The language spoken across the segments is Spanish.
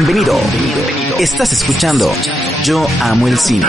Bienvenido. Estás escuchando Yo Amo el Cine.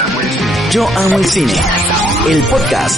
Yo Amo el Cine. El podcast.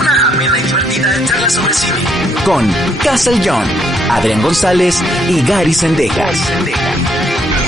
Una amena y divertida charla sobre cine. Con Castle John, Adrián González y Gary Sendejas.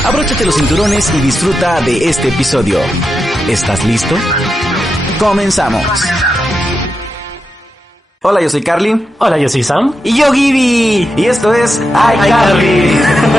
Abróchate los cinturones y disfruta de este episodio. ¿Estás listo? Comenzamos. Hola, yo soy Carly. Hola, yo soy Sam. Y yo, Gibby. Y esto es iCarly.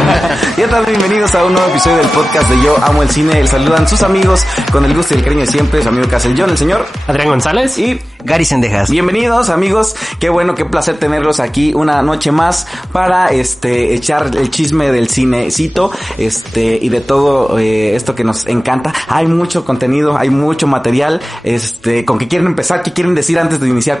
¿Qué tal? Bienvenidos a un nuevo episodio del podcast de Yo Amo el Cine. El saludan sus amigos con el gusto y el cariño de siempre. Su amigo John, el señor. Adrián González. Y Gary Sendejas. Bienvenidos amigos, qué bueno, qué placer tenerlos aquí una noche más para este echar el chisme del cinecito, este y de todo eh, esto que nos encanta. Hay mucho contenido, hay mucho material, este, con qué quieren empezar, qué quieren decir antes de iniciar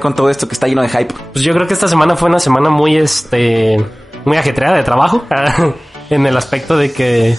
con todo esto que está lleno de hype. Pues yo creo que esta semana fue una semana muy este muy ajetreada de trabajo en el aspecto de que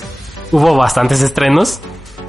hubo bastantes estrenos,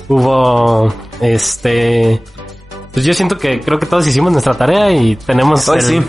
hubo este pues yo siento que creo que todos hicimos nuestra tarea y tenemos Hoy el, sí.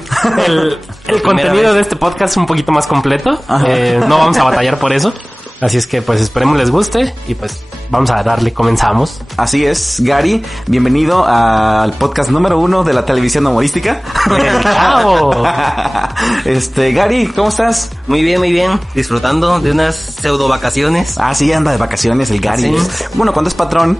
el- el contenido de este podcast un poquito más completo. Eh, no vamos a batallar por eso. Así es que pues esperemos les guste y pues vamos a darle, comenzamos. Así es, Gary, bienvenido al podcast número uno de la televisión humorística. Este, Gary, ¿cómo estás? Muy bien, muy bien. Disfrutando de unas pseudo vacaciones. Ah, sí, anda de vacaciones el Gary. Sí. Bueno, cuando es patrón.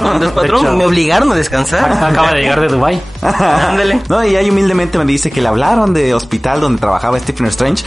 Cuando es patrón, me obligaron a descansar. Acaba de llegar de Dubai. Ándale. No, y ahí humildemente me dice que le hablaron de hospital donde trabajaba Stephen Strange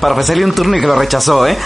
para ofrecerle un turno y que lo rechazó, ¿eh?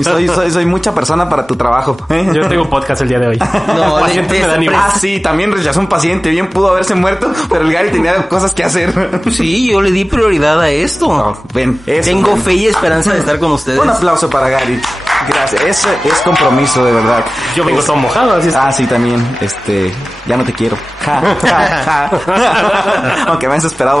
Soy, soy, soy mucha persona para tu trabajo, ¿eh? Yo tengo podcast el día de hoy. No, Paciente de- me da de- nivel. Ah, sí, también rechazó un paciente, bien pudo haberse muerto, pero el Gary tenía cosas que hacer. Sí, yo le di prioridad a esto. No, ven, eso. Tengo fe y esperanza de estar con ustedes. Un aplauso para Gary. Gracias. Eso es compromiso, de verdad. Yo vengo Es- todo mojado, así es. Ah, sí, también. Este, ya no te quiero. Ja, ja, ja. Aunque me has esperado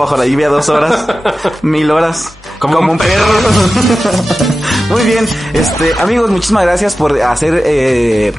bajo la lluvia dos horas, mil horas. Como, un perro. Muy bien. Este, amigos, muchísimas gracias por hacer, eh,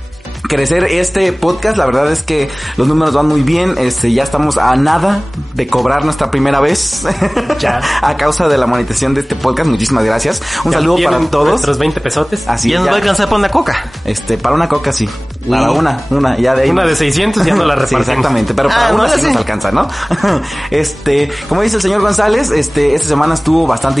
crecer este podcast. La verdad es que los números van muy bien. Este, ya estamos a nada de cobrar nuestra primera vez. Ya. a causa de la monetización de este podcast. Muchísimas gracias. Un Ya saludo para todos. Nuestros 20 pesotes. Así ya nos va a alcanzar para una coca. Este, para una coca sí. Uy. Para una, una, ya de ahí. Una de 600 ya no la Sí, repartimos. exactamente, pero para Ah, una no, sí sí. nos alcanza, ¿no? este, como dice el señor González, este, esta semana estuvo bastante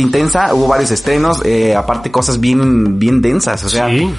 intensa, hubo varios estrenos, eh, aparte cosas bien, bien densas, o sea, Sí.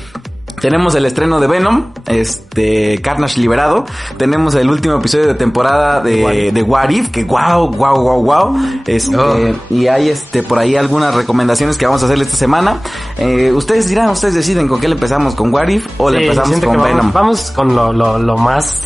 Tenemos el estreno de Venom, este, Carnage liberado. Tenemos el último episodio de temporada What de, If. de What If, que wow, wow, wow, wow. Este, Oh. y hay este, por ahí algunas recomendaciones que vamos a hacerle esta semana. Eh, ustedes dirán, ustedes deciden con qué le empezamos, con What If o le empezamos con Venom. vamos, vamos con lo, lo, lo más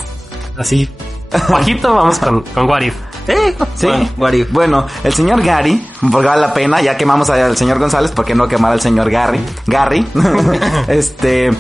así bajito, vamos con, con What If. Eh, Sí. bueno, if. Bueno, el señor Gary, porque vale la pena, ya quemamos al señor González, ¿por qué no quemar al señor Gary? Gary, este,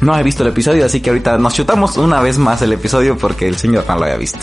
no he visto el episodio, así que ahorita nos chutamos una vez más el episodio porque el señor no lo había visto.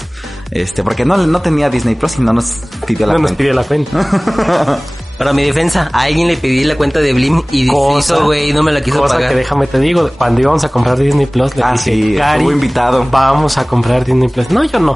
Este, porque no, no tenía Disney Plus y no nos pidió la No nos cuenta. pide la cuenta. Para mi defensa, a alguien le pedí la cuenta de Blim y Cosa- güey, no me la quiso Cosa pagar. que déjame te digo, cuando íbamos a comprar Disney Plus, le Ah, dije, sí, Gary, invitado. vamos a comprar Disney Plus. No, yo no.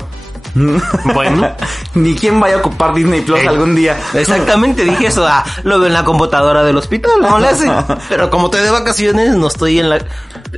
bueno, Ni quién vaya a ocupar Disney Plus Eh, algún día. Exactamente, dije eso. Ah, lo veo en la computadora del hospital, no le hace. Pero como estoy de vacaciones, no estoy en la,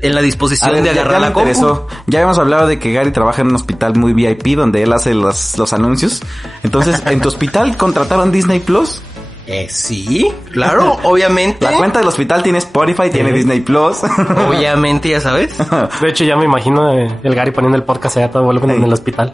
en la disposición ver, de agarrar ya la compu. Ya habíamos hablado de que Gary trabaja en un hospital muy VIP donde él hace los, los anuncios. Entonces, ¿en tu hospital contrataron Disney Plus? Eh, sí, claro, obviamente. La cuenta del hospital tiene Spotify, tiene Disney Plus. Obviamente, ya sabes. de hecho ya me imagino el Gary poniendo el podcast allá todo volumen en el hospital.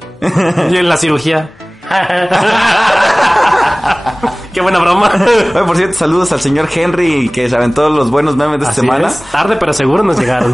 y en la cirugía. Qué buena broma. Oye, por cierto, saludos al señor Henry que se aventó los buenos memes de esta Así semana. es. Tarde pero seguro nos llegaron.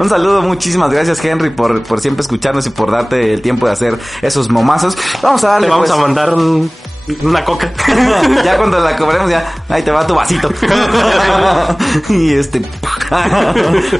Un saludo, muchísimas gracias Henry por, por siempre escucharnos y por darte el tiempo de hacer esos momazos. Vamos a darle Le vamos pues. a mandar un- una coca. ya cuando la cobremos ya, ahí te va tu vasito. y este,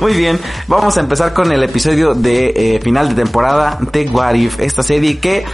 muy bien, vamos a empezar con el episodio de eh, final de temporada de What If, esta serie que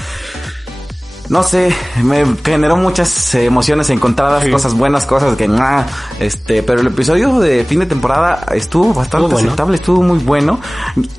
no sé, me generó muchas eh, emociones encontradas, Sí. cosas buenas, cosas que nah, este, pero el episodio de fin de temporada estuvo bastante bueno. aceptable, estuvo muy bueno.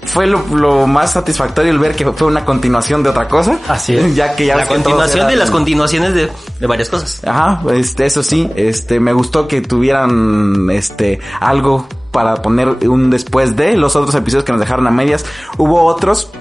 Fue lo, lo más satisfactorio el ver que fue una continuación de otra cosa. Así es. Ya que ya La continuación de las continuaciones de, de varias cosas. Ajá, este, eso sí, este, me gustó que tuvieran, este, algo para poner un después de los otros episodios que nos dejaron a medias. Hubo otros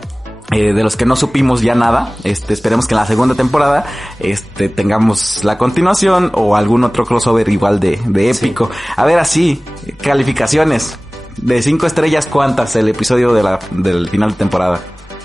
eh, de los que no supimos ya nada. Este, esperemos que en la segunda temporada este, tengamos la continuación o algún otro crossover igual de, de épico. A ver, así, calificaciones. De cinco estrellas, ¿cuántas el episodio de la, del final de temporada?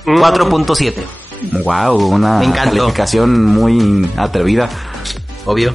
4.7. Wow, una calificación muy atrevida. Obvio.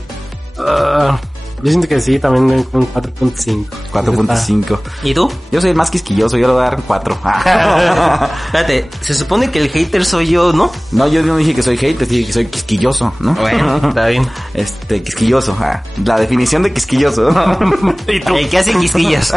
Ah, yo siento que sí, también con 4.5. 4.5. ¿Y tú? Yo soy el más quisquilloso, yo le voy a dar un 4. Espérate, se supone que el hater soy yo, ¿no? no, yo no dije que soy hater, dije que soy quisquilloso, ¿no? Bueno, está bien. Este, quisquilloso. ah, la definición de quisquilloso. ¿Y tú? El que hace quisquillas.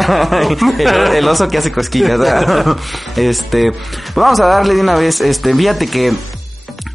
el, el oso que hace cosquillas. ah. Este, pues vamos a darle de una vez. Este, fíjate que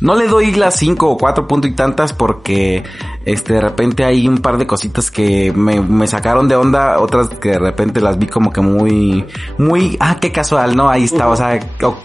no le doy las 5 o 4 puntos y tantas porque este de repente hay un par de cositas que me, me sacaron de onda, otras que de repente las vi como que muy muy ah, qué casual, ¿no? Ahí está, o sea,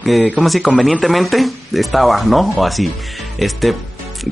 eh, ¿cómo se convenientemente estaba, ¿no? O así. Este,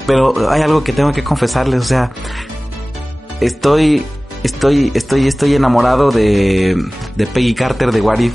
pero hay algo que tengo que confesarles, o sea, estoy estoy estoy estoy enamorado de de Peggy Carter de What If.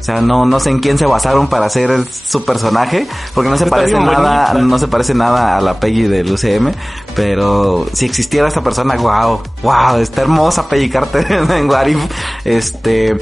O sea, no, no sé en quién se basaron para hacer su personaje, porque no se parece nada, bonita. no se parece nada a la Peggy del UCM, pero si existiera esta persona, wow, wow, está hermosa Peggy Carter en What If. Este,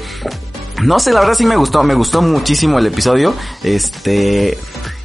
no sé, la verdad sí me gustó, me gustó muchísimo el episodio. Este,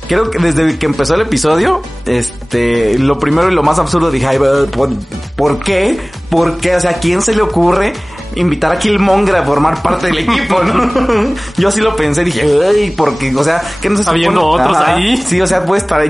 creo que desde que empezó el episodio, este, lo primero y lo más absurdo dije, ay, ¿por, por qué? ¿Por qué? O sea, ¿a quién se le ocurre invitar a Killmonger a formar parte del equipo, no? Yo sí lo pensé, dije, ay, porque, o sea, que no se Habiendo supone- otros ahí. Sí, o sea, puede estar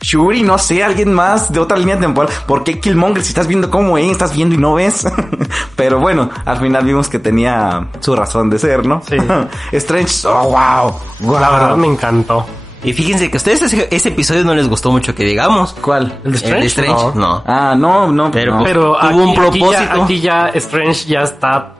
Shuri, no sé, alguien más de otra línea temporal. ¿Por qué Killmonger? Si estás viendo cómo es, estás viendo y no ves. Pero bueno, al final vimos que tenía su razón de ser, ¿no? Sí. Strange, oh, wow. wow. La verdad me encantó. Y fíjense que a ustedes ese, ese episodio no les gustó mucho que digamos. ¿Cuál? ¿El de Strange? El de Strange, No. no. Ah, no, no. Pero- no. Pero Tuvo aquí, un aquí ya- propósito. Aquí ya, Strange ya está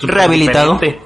Rehabilitado. diferente.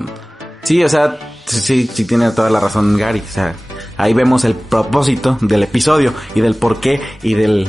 Sí, o sea, sí, sí, sí tiene toda la razón Gary. O sea, ahí vemos el propósito del episodio y del por qué y del...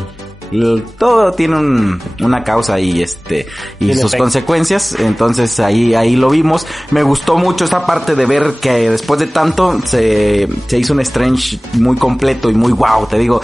todo tiene un- una causa y este y sus efecto. consecuencias entonces ahí ahí lo vimos me gustó mucho esta parte de ver que después de tanto se, se hizo un Strange muy completo y muy wow te digo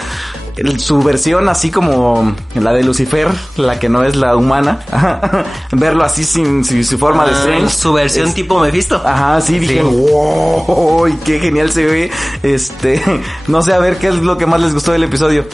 su versión así como la de Lucifer la que no es la humana verlo así sin, sin su forma de Ah, Strange su versión es- tipo Mephisto. Ajá, sí, dije, Sí. wow, y qué genial se ve. Este, no sé, a ver qué es lo que más les gustó del episodio.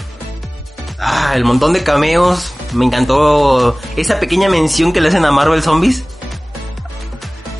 Ah, el montón de cameos. Me encantó esa pequeña mención que le hacen a Marvel Zombies.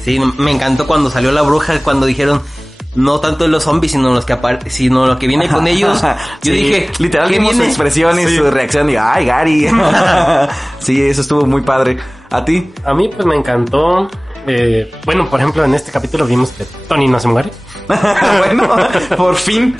Sí, me encantó cuando salió la bruja, cuando dijeron no tanto los zombies, sino los que apar sino lo que viene con ellos. Yo Sí, dije, literal, ¿qué vimos su viene? expresión y Sí. su reacción. Y, ay, Gary. sí, eso estuvo muy padre. ¿A ti? A mí pues me encantó. eh, bueno, por ejemplo, en este capítulo vimos que Tony no se muere. bueno, por fin.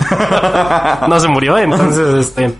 No se murió, entonces este...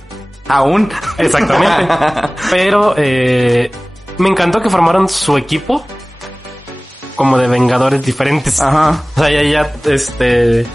Aún. Exactamente. Pero eh, me encantó que formaron su equipo como de vengadores diferentes. Ajá. O sea, ya, ya, este,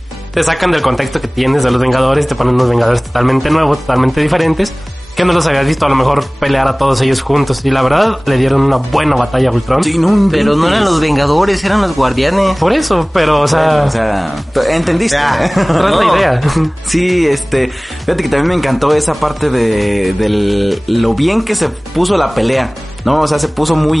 te sacan del contexto que tienes de los vengadores, te ponen unos vengadores totalmente nuevos, totalmente diferentes, que no los habías visto a lo mejor pelear a todos ellos juntos. Y la verdad, le dieron una buena batalla a Ultron. Sí, no Pero no eran los Vengadores, eran los Guardianes. Por eso, pero, o sea, O sea, ¿entendiste? tras la no. idea. Sí, este, fíjate que también me encantó esa parte de, del, lo bien que se puso la pelea, ¿no? O sea, se puso muy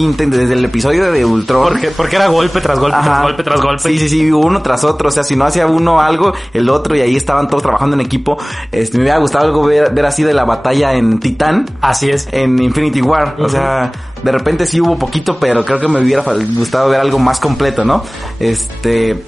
intenso desde el episodio de Ultron. Porque, porque era golpe tras golpe, Ajá. tras golpe, tras golpe. Sí, sí, sí, uno tras otro. O sea, si no hacía uno algo, el otro, y ahí estaban todos trabajando en equipo. Este, me hubiera gustado algo ver, ver así de la batalla en Titán. Así es. En Infinity War, o sea, de repente sí hubo poquito, pero creo que me hubiera gustado ver algo más completo, ¿no? Este,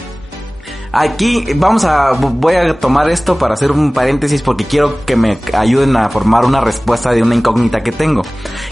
Aquí vamos a, voy a tomar esto para hacer un paréntesis porque quiero que me ayuden a formar una respuesta de una incógnita que tengo.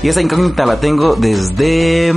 Y esa incógnita la tengo desde,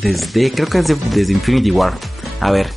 desde, creo que es de- desde Infinity War. A ver,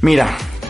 mira,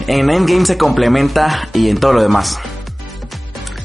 en Endgame se complementa y en todo lo demás.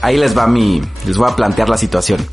Ahí les va mi, les voy a plantear la situación.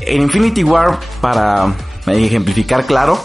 En Infinity War, para ejemplificar claro,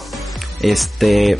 este,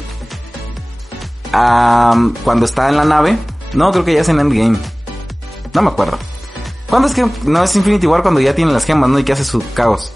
Cuando está en la nave. No, creo que ya es en Endgame. No me acuerdo. ¿Cuándo es que no es Infinity War cuando ya tiene las gemas, no? Y que hace su caos.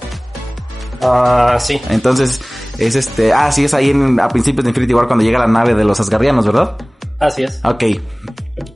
Ah, sí. Entonces, Es este, ah, sí, es ahí en, a principios de Infinity War cuando llega la nave de los Asgardianos, ¿verdad? Así es. Ok.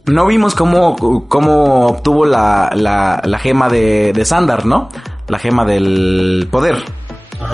No vimos cómo, cómo obtuvo la, la, la gema de, de Sandar, ¿no? La gema del poder.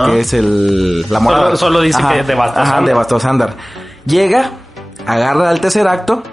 Que es el, la morada. Solo- solo dice que devastó Ajá, Sandar. devastó Sandar. Llega, agarra al tercer acto.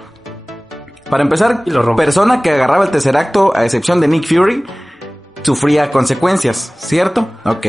Para empezar, Y lo rompe. persona que agarraba el tercer acto, a excepción de Nick Fury, sufría consecuencias, ¿cierto? Ok.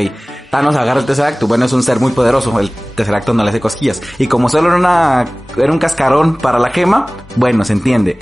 Thanos agarra el tercer acto. Bueno, es un ser muy poderoso. El tercer acto no le hace cosquillas. Y como solo era una, era un cascarón para la gema, bueno, se entiende.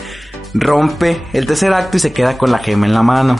Rompe el tercer acto y se queda con la gema en la mano.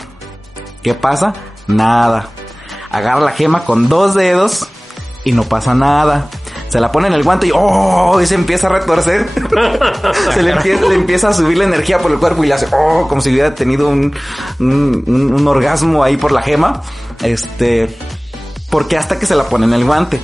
¿Qué pasa? Nada. Agarra la gema con dos dedos y no pasa nada. Se la pone en el guante y ¡oh! Y se empieza a retorcer. se le empieza, le empieza a subir la energía por el cuerpo y le hace ¡oh! Como si hubiera tenido un, un, un- orgasmo ahí por la gema. Este. Porque hasta que se la pone en el guante.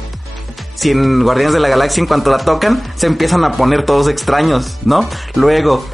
Si en Guardianes de la Galaxia, en cuanto la tocan, se empiezan a poner todos extraños, ¿no? Luego,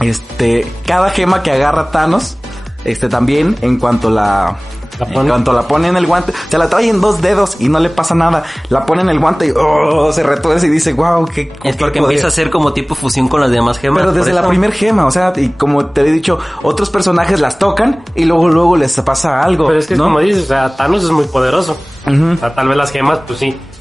este, cada gema que agarra Thanos, este también, en cuanto La en cuanto la pone en el guante, se la trae en dos dedos y no le pasa nada. La pone en el guante y oh, se retuerce y dice, wow, qué, Es qué porque poder". empieza a ser como tipo fusión con las demás gemas. Pero desde la primer gema, o sea, y como te he dicho, otros personajes las tocan y luego luego les pasa algo. Pero es que ¿no? como dices, o sea, Thanos es muy poderoso. Ujú. O sea, tal vez las gemas, pues sí,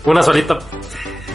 una solita,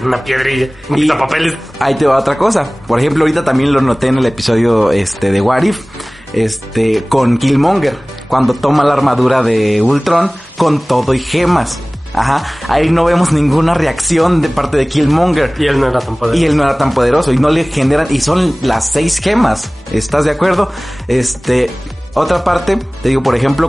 una piedrilla, un Y- papeles. Ahí te va otra cosa. Por ejemplo, ahorita también lo noté en el episodio este de What If, este con Killmonger, cuando toma la armadura de Ultron con todo y gemas. Ajá, ahí no vemos ninguna reacción de parte de Killmonger. Y él no era tan poderoso. Y él no era tan poderoso y no le generan y son las seis gemas. ¿Estás de acuerdo? Este, otra parte, te digo, por ejemplo,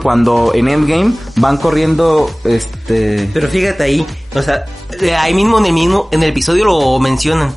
cuando en Endgame van corriendo, este, Pero fíjate ahí, o sea, ahí mismo en el mismo, en el episodio lo mencionan.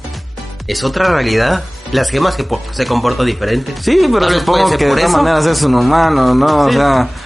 Es otra realidad. Las gemas que se comportan diferente. Sí, pero Tal supongo ser que de todas maneras es un humano, ¿no? O sea...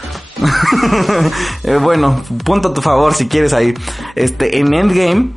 Eh, bueno, punto a tu favor si quieres ahí. Este, en Endgame,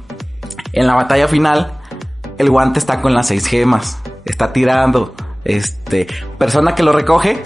en la batalla final, el guante está con las seis gemas. Está tirando. Este, persona que lo recoge,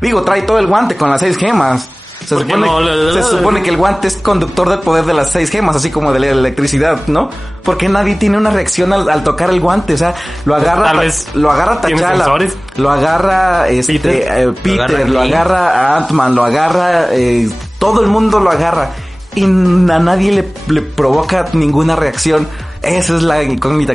digo, trae todo el guante con las seis gemas. Se, ¿Por qué supone, no? La- la- se supone que el guante es conductor del poder de las seis gemas, así como de la electricidad, ¿no? Porque nadie tiene una reacción al, al tocar el guante, o sea, lo agarra, Tal Ta- vez lo agarra sensores. lo agarra este Peter. eh, Peter, lo agarra Ant-Man, lo agarra eh, todo el mundo lo agarra y a nadie le, le provoca ninguna reacción. Esa es la incógnita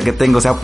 que tengo, o sea,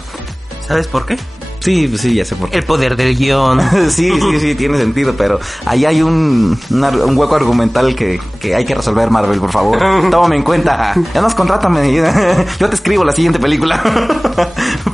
¿Sabes por qué? Sí, pues sí, ya sé por qué. El poder del guion. Sí, sí, sí, tiene sentido, pero ahí hay un, una- un hueco argumental que, que hay que resolver, Marvel, por favor. Tómame en cuenta. Ya nos contrátame. Yo te escribo la siguiente película.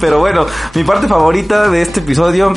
Pero bueno, mi parte favorita de este episodio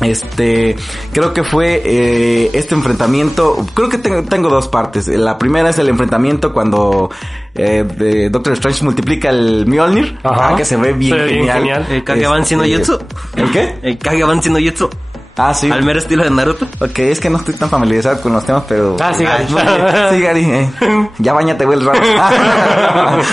este, creo que fue eh, este enfrentamiento. Creo que tengo, tengo dos partes. La primera es el enfrentamiento cuando eh, de Doctor Strange multiplica el Mjolnir, Ajá. ah, que se ve bien Se ve bien genial. El no Este, Jutsu. ¿El qué? El Kagaban no Jutsu. Ah, sí. Al mero estilo de Naruto. Ok, es que no estoy tan familiarizado con los temas, pero... Ah, sí, Gary. Sí, Gary. eh. Ya bañate, güey, el rato.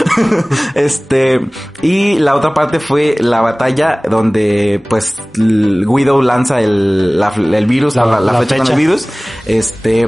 este... Y la otra parte fue la batalla donde, pues, Guido lanza el, la- el virus, la, La- la con flecha. el virus. Este...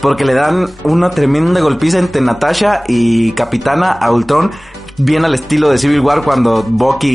Porque le dan una tremenda golpiza entre Natasha y Capitana a Ultron. Bien al estilo de Civil War cuando Bucky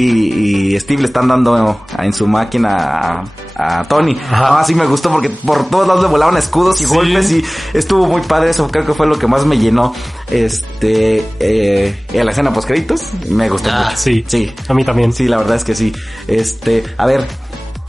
y Steve le están dando en su máquina a, a Tony. Ajá. Ah, sí me gustó porque por todos lados le volaban escudos y Sí. golpes y estuvo muy padre eso. Creo que fue lo que más me llenó. Este, eh, la escena post créditos. Me gustó Ah, mucho. Sí, Sí. A mí también. Sí, la verdad es que sí. Este, a ver,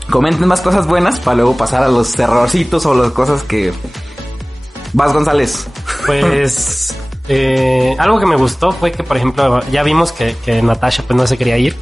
comenten más cosas buenas para luego pasar a los errorcitos o las cosas que... Vas González. Pues eh, algo que me gustó fue que, por ejemplo, ya vimos que, que Natasha pues no se quería ir.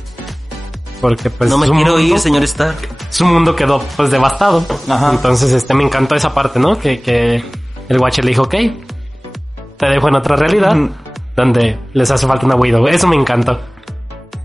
Porque pues no me su quiero mundo- ir, señor Stark. Su mundo quedó pues devastado. Ajá. Entonces este me encantó esa parte, ¿no? Que, que el Watcher le dijo, ok, te dejo en otra realidad donde les hace falta una Widow. Eso me encantó.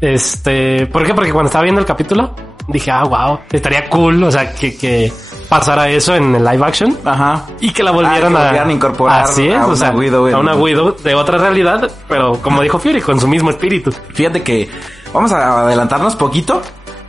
Este, ¿por qué? Porque cuando estaba viendo el capítulo dije, ah, wow, estaría cool, o sea, que, que pasara eso en el live action. Ajá. Y que la volvieran Ah, que a, incorporar Así es, a o una sea, Widow en- a una Widow de otra realidad, pero como dijo Fury, con su mismo espíritu. Fíjate que vamos a adelantarnos poquito.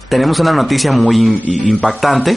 Tenemos una noticia muy impactante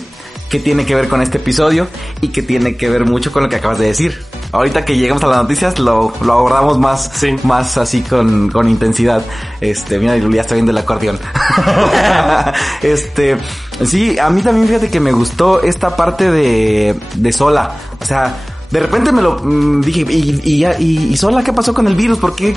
que tiene que ver con este episodio y que tiene que ver mucho con lo que acabas de decir. Ahorita que lleguemos a las noticias lo, lo abordamos más, Sí. más así con, con intensidad. Este, mira, ya está viendo el acordeón. este, sí, a mí también fíjate que me gustó esta parte de, de Sola. O sea, de repente me lo mm, dije, ¿y, y, ya- y, y Sola qué pasó con el virus? ¿Por qué?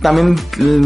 También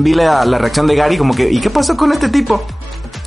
vi la, la reacción de Gary como que, ¿y qué pasó con este tipo?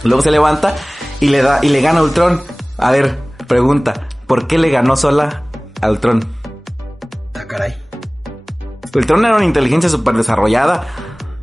Luego se levanta y le da, y le gana Ultron. A ver, pregunta, ¿por qué le ganó Sola a Ultron? Ah, caray. Ultron era una inteligencia súper desarrollada.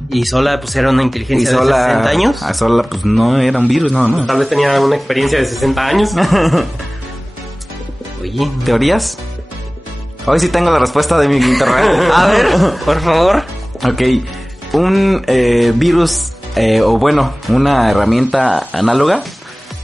Y Sola, pues era una inteligencia Sola, de 60 años. A Sola, pues no era un virus, nada más. Tal vez tenía una experiencia de 60 años. Oye. ¿Teorías? Hoy sí tengo la respuesta de mi internet. A ver, por favor. ok, un eh, virus, eh, o bueno, una herramienta análoga,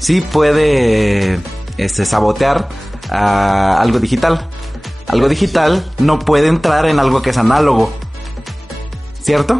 sí puede este, sabotear a algo digital. Algo digital no puede entrar en algo que es análogo. ¿Cierto?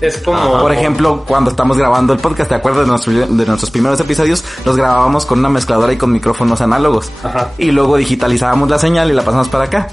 Es como... Por ejemplo, cuando estamos grabando el podcast, ¿te acuerdas de, nuestro- de nuestros primeros episodios? Los grabábamos con una mezcladora y con micrófonos análogos. Ajá. Y luego digitalizábamos la señal y la pasamos para acá.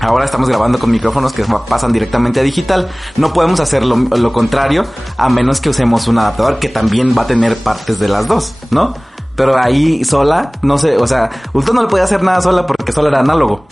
Ahora estamos grabando con micrófonos que pasan directamente a digital. No podemos hacer lo, lo contrario a menos que usemos un adaptador que también va a tener partes de las dos, ¿no? Pero ahí sola, no sé, o sea, Ultron no le podía hacer nada sola porque sola era análogo.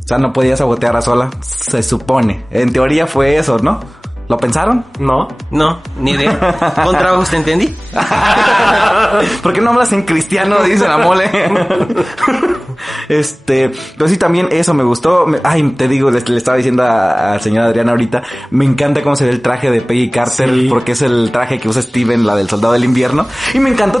O sea, no podía sabotear a sola, se supone. En teoría fue eso, ¿no? ¿Lo pensaron? No. No, ni idea. ¿Con trabajo te entendí? ¿Por qué no hablas en cristiano? Dice la mole. este, pero sí también eso me gustó. Ay, te digo, le, le estaba diciendo a, a señora Adriana ahorita, me encanta cómo se ve el traje de Peggy Carter, Sí. porque es el traje que usa Steven, la del soldado del invierno. Y me encantó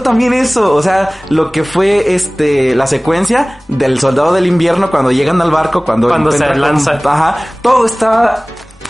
también eso, o sea, lo que fue este, la secuencia del soldado del invierno cuando llegan al barco, cuando, Cuando se con- lanza. ajá, todo está.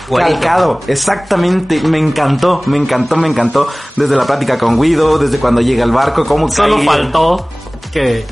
Calcado, exactamente, me encantó, me encantó, me encantó, desde la plática con Guido, desde cuando llega al barco, cómo Solo cae- faltó que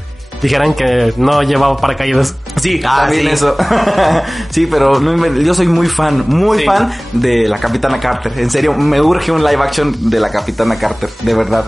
dijeran que no llevaba paracaídas. Sí, Ah, también sí. eso. sí, pero no yo soy muy fan, muy Sí. fan de la Capitana Carter. En serio, me urge un live action de la Capitana Carter, de verdad.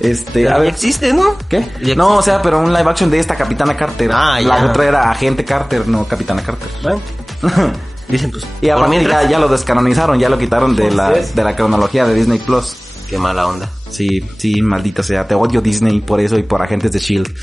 Este, a ver, existe, ¿no? ¿qué? No, o sea, pero un live action de esta Capitana Carter. Ah, la ya. otra era Agente Carter, no Capitana Carter. Bueno. Dicen, pues, Y aparte mientras, ya, ya lo descanonizaron, ya lo quitaron de la, es. de la cronología de Disney Plus. qué mala onda. Sí, sí, maldita sea, te odio Disney por eso y por agentes de Shield.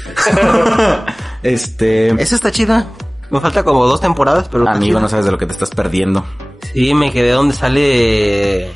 este, Esa está chida. Me falta como dos temporadas, pero amigo, no sabes de lo que te estás perdiendo. Sí, me quedé donde sale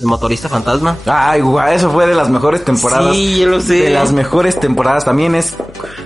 el motorista fantasma. Ay, guau, eso fue de las mejores temporadas. Sí, yo lo sé. De las mejores temporadas también es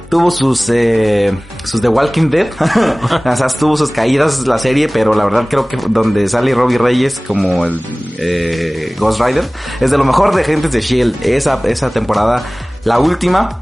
tuvo sus eh, sus The Walking Dead, o sea, tuvo sus caídas la serie, pero la verdad creo que donde sale Robbie Reyes como el eh, Ghost Rider es de lo mejor de Agentes de Shield. Esa esa temporada, la última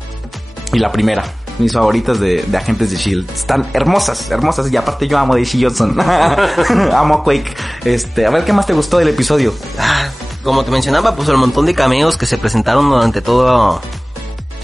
y la primera. Mis favoritas de, de Agentes de Shield. Están hermosas, hermosas. Y aparte yo amo a Daisy Johnson. amo a Quake. Este, a ver qué más te gustó del episodio. Ah, como te mencionaba, pues el montón de cameos que se presentaron durante todo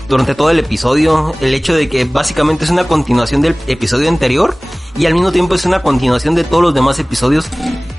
durante todo el episodio, el hecho de que básicamente es una continuación del episodio anterior y al mismo tiempo es una continuación de todos los demás episodios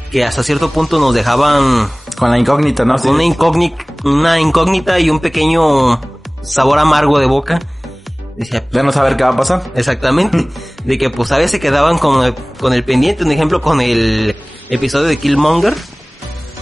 que hasta cierto punto nos dejaban Con la incógnita, ¿no? con una incógnita, una incógnita y un pequeño sabor amargo de boca. Decía, De no saber qué va a pasar. Exactamente. De que pues a veces se quedaban con, con el pendiente, un ejemplo con el episodio de Killmonger.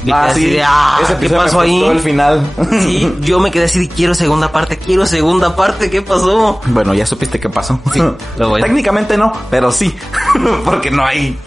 De que así de, ah, Ese ¿qué me pasó ahí? el final. Sí, yo me quedé así de quiero segunda parte, quiero segunda parte, ¿qué pasó? Bueno, ya supiste qué pasó. Sí, lo. Técnicamente no, pero sí. Porque no hay.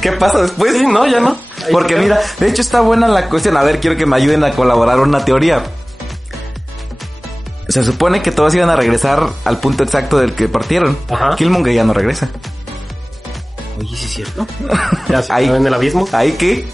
¿Qué pasa después? Sí, no, ya no. Porque mira, de hecho está buena la cuestión. A ver, quiero que me ayuden a colaborar una teoría. Se supone que todos iban a regresar al punto exacto del que partieron. Ajá. Killmonger ya no regresa. Oye, ¿sí es cierto? Ya se en el abismo. ¿Ahí qué?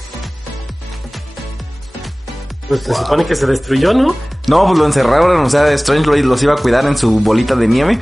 Pues se supone que se destruyó, ¿no? No, pues lo encerraron, o sea, Strange lo- los iba a cuidar en su bolita de nieve.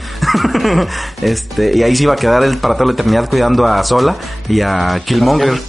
este, y ahí se iba a quedar él para toda la eternidad cuidando a Sola y a Killmonger.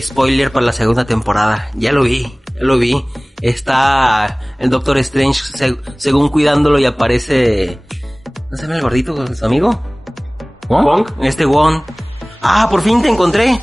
Spoiler para la segunda temporada. Ya lo vi, ya lo vi. Está el Doctor Strange se- según cuidándolo y aparece... ¿No se llama el gordito, su amigo? Wong. Este Wong. Ah, por fin te encontré.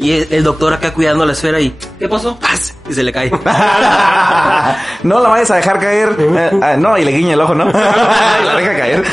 Y el, doctor acá cuidando la esfera y, ¿qué pasó? ¡Paz! Y se le cae. no la vayas a dejar caer. Eh, ah, no, y le guiña el ojo, ¿no? La deja caer.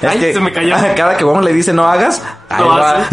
Es Ay, se me cayó. Cada que vamos le dice no hagas, Lo va.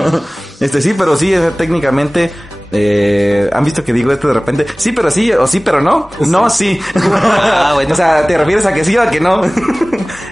este sí, pero sí, técnicamente. Eh, ¿Han visto que digo esto de repente? Sí, pero sí, o sí, pero no. No, sí. Ah, bueno. o sea, ¿te refieres a que sí o a que no?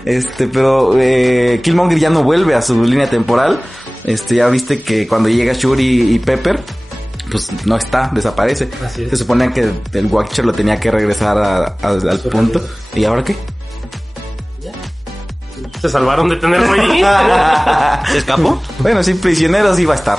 este, pero eh, Killmonger ya no vuelve a su línea temporal. Este, ya viste que cuando llega Shuri y Pepper, pues no está, desaparece. Así es. Se supone que el Watcher lo tenía que regresar a- a- al Su punto. realidad. ¿Y ahora qué? Se salvaron de tenerlo ahí. ¿Se escapó? Bueno, sí, prisioneros iba a estar.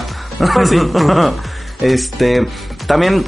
Pues sí. este, también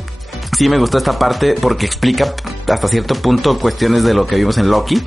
sí me gustó esta parte porque explica hasta cierto punto cuestiones de lo que vimos en Loki,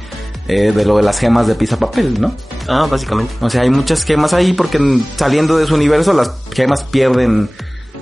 eh, de lo de las gemas de pizza papel, ¿no? Ah, básicamente. O sea, hay muchas gemas ahí porque en- saliendo de su universo las gemas pierden,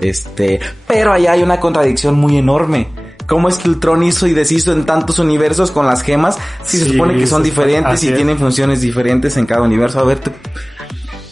este, pero allá hay una contradicción muy enorme. ¿Cómo es que Ultron hizo y deshizo en tantos universos con las gemas si se supone que son diferentes y es. tienen funciones diferentes en cada universo? A ver,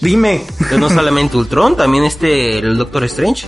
dime. Pero no solamente Ultron, también este, el Doctor Strange.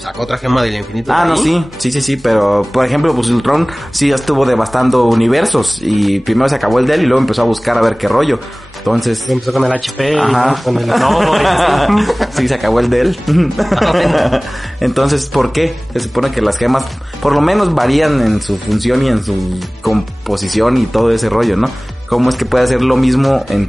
Sacó otra gema del infinito. Ah, no, sí, sí, sí, sí, pero por ejemplo, pues Ultron sí ya estuvo devastando universos y primero se acabó el de él y luego empezó a buscar a ver qué rollo. Entonces, Empezó con el HP, y Ajá. con el y así. sí se acabó el de él. Entonces, ¿por qué? Se supone que las gemas por lo menos varían en su función y en su composición y todo ese rollo, ¿no? ¿Cómo es que puede hacer lo mismo en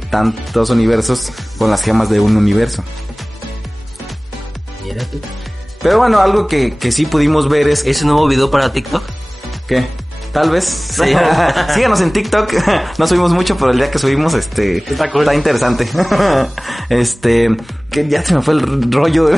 tantos universos con las gemas de un universo? Mira tú. Pero bueno, algo que, que sí pudimos ver es Ese nuevo video para TikTok. ¿Qué? Tal vez. Síganos en TikTok. No subimos mucho, pero el día que subimos, este, Está cool. interesante. Este, que ya se me fue el rollo.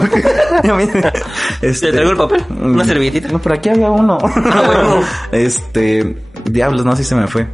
este, ¿Te traigo el papel? Una servilletita. No, pero aquí había uno. Ah, bueno. Este, diablos, no si se me fue.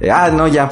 Eh, Ah, no, ya.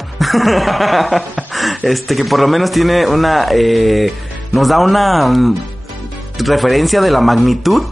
Este, que por lo menos tiene una, eh, nos da una mm, referencia de la magnitud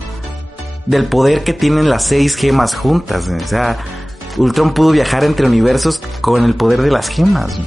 del poder que tienen las seis gemas juntas. O sea, Ultron pudo viajar entre universos con el poder de las gemas.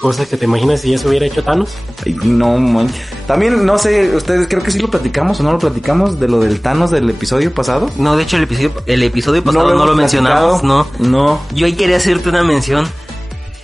Cosa que te imaginas si eso hubiera hecho Thanos. Ay, no, man. También, no sé, ustedes creo que sí lo platicamos o no lo platicamos de lo del Thanos del episodio pasado. No, de hecho el episodio, el episodio pasado no, lo mencionamos, no. No. Yo ahí quería hacerte una mención.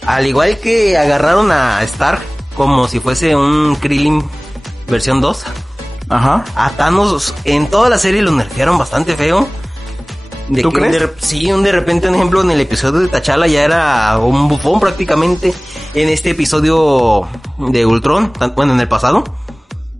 Al igual que agarraron a Stark como si fuese un Krillin versión 2. Ajá. A Thanos en toda la serie lo nerfearon bastante feo. De ¿Tú que crees? de sí, un de repente, un ejemplo, en el episodio de T'Challa ya era un bufón prácticamente. En este episodio de Ultron, tan- bueno, en el pasado,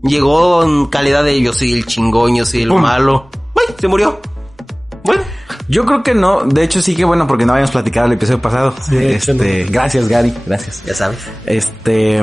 llegó en calidad de yo soy el chingón, yo soy el ¡Pum! malo. ¡Ay! Se murió. Bueno, Yo creo que no. De hecho, sí que bueno, porque no habíamos platicado el episodio pasado. Sí, este, gracias, Gary. Gracias. ya sabes. Este.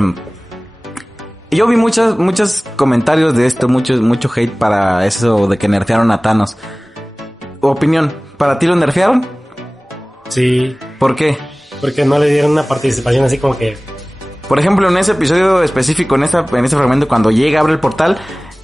Yo vi muchos, muchos comentarios de esto, mucho, mucho hate para eso de que nerfearon a Thanos. Opinión, ¿para ti lo nerfearon? Sí, ¿Por qué? porque no le dieron una participación así como que... Por ejemplo, en ese episodio específico, en, esta, en ese fragmento, cuando llega, abre el portal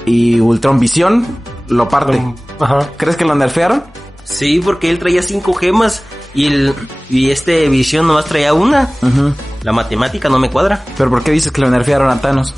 y Ultron Visión lo parte. Ajá. ¿Crees que lo nerfearon? Sí, porque él traía cinco gemas y el y este visión nomás traía una. Ujú. La matemática no me cuadra. ¿Pero por qué dices que lo nerfearon a Thanos?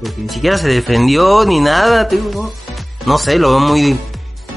Porque ni siquiera se defendió ni nada, tío. No, No sé, lo veo muy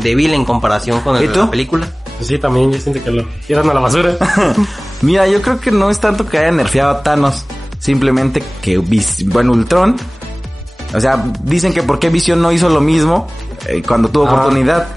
débil en comparación con el ¿Y de tú? la película. Pues sí, también yo siento que lo tiran a la basura. Mira, yo creo que no es tanto que haya nerfeado a Thanos, simplemente que, bueno, Ultron, o sea, dicen que por qué Visión no hizo lo mismo eh, cuando tuvo Ah. oportunidad.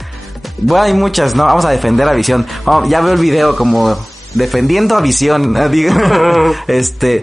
Bueno, hay muchas, ¿no? Vamos a defender a Visión. Vamos, ya veo el video como defendiendo a Visión. este,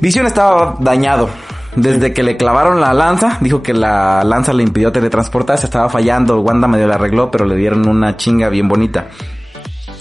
Visión estaba dañado. Desde que le clavaron la lanza, dijo que la lanza le impidió teletransportarse, estaba fallando, Wanda medio la arregló, pero le dieron una chinga bien bonita.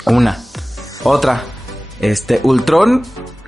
Una. Otra. Este, Ultron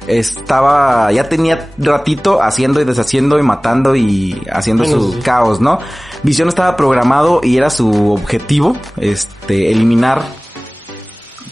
estaba, ya tenía ratito haciendo y deshaciendo y matando y haciendo Bueno, su sí. caos, ¿no? Visión estaba programado y era su objetivo, este, eliminar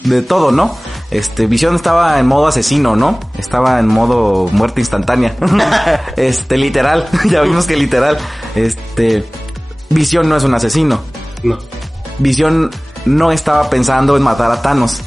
de todo, ¿no? Este, Visión estaba en modo asesino, ¿no? Estaba en modo muerte instantánea. este, literal. ya vimos que literal. Este, Visión no es un asesino. No. Visión no estaba pensando en matar a Thanos.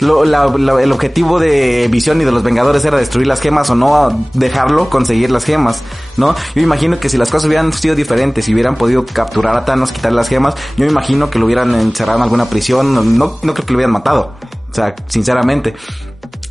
Lo- la- la- el objetivo de Visión y de los Vengadores era destruir las gemas o no dejarlo conseguir las gemas, ¿no? Yo imagino que si las cosas hubieran sido diferentes, si hubieran podido capturar a Thanos, quitarle las gemas, yo me imagino que lo hubieran encerrado en alguna prisión, no, no, creo que lo hubieran matado, o sea, sinceramente.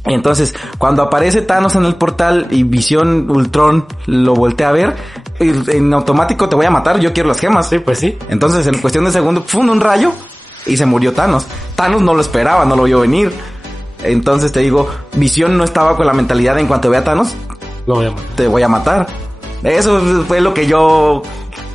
Y entonces, cuando aparece Thanos en el portal y Visión Ultron lo voltea a ver, en automático te voy a matar, yo quiero las gemas. Sí, pues sí. Entonces, en cuestión de segundo, fue un rayo y se murió Thanos. Thanos no lo esperaba, no lo vio venir. Entonces te digo, Visión no estaba con la mentalidad de en cuanto vea a Thanos, Lo voy a matar. te voy a matar. Eso fue lo que yo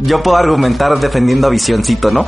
yo puedo argumentar defendiendo a Visioncito, ¿no?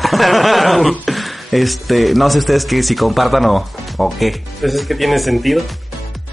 este, no sé ustedes que si compartan o, o qué. Pues es que tiene sentido.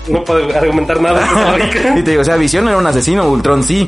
No puedo argumentar nada. y te digo, o sea, Visión era un asesino, Ultron sí.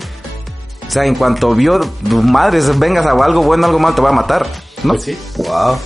O sea, en cuanto vio, tu madre, vengas a algo bueno, algo malo, te va a matar, ¿no? Pues sí. Wow.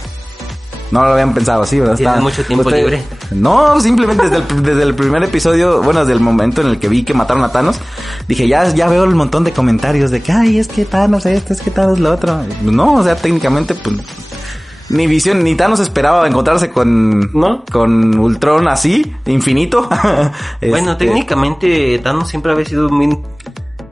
No lo habían pensado así, ¿verdad? ¿Tienes Está- mucho tiempo libre? No, simplemente desde el, desde el primer episodio, bueno, desde el momento en el que vi que mataron a Thanos, dije, ya, ya veo el montón de comentarios de que, ay, es que Thanos esto, es que Thanos lo otro. No, o sea, técnicamente, pues, ni Visión, ni Thanos esperaba encontrarse con, ¿No? con Ultron así, infinito. Bueno, Este, técnicamente Thanos siempre había sido muy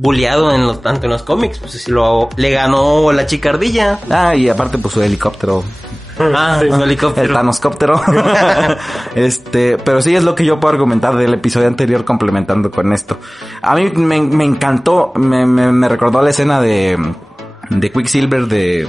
bulleado en los, tanto en los cómics. Pues si lo le ganó la chica ardilla. Ah, y aparte, pues su helicóptero Ah, Sí. un El helicóptero. Thanoscóptero. este, pero sí es lo que yo puedo argumentar del episodio anterior complementando con esto. A mí me, me encantó, me, me, me recordó la escena de, de Quicksilver de,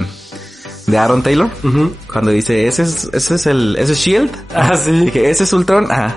de Aaron Taylor. Ujú. Cuando dice, ese es, ese es el, ese es Shield. Ah, sí. Dije, ese es Ultron. Ah,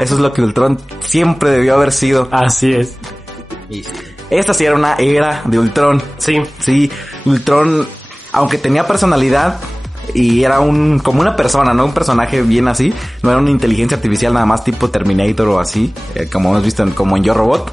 eso es lo que Ultron siempre debió haber sido. Así es. Y sí. Esta sí era una era de Ultron. Sí. Sí, Ultron, aunque tenía personalidad y era un como una persona, no un personaje bien así, no era una inteligencia artificial nada más tipo Terminator o así, eh, como hemos visto en, como en Yo Robot.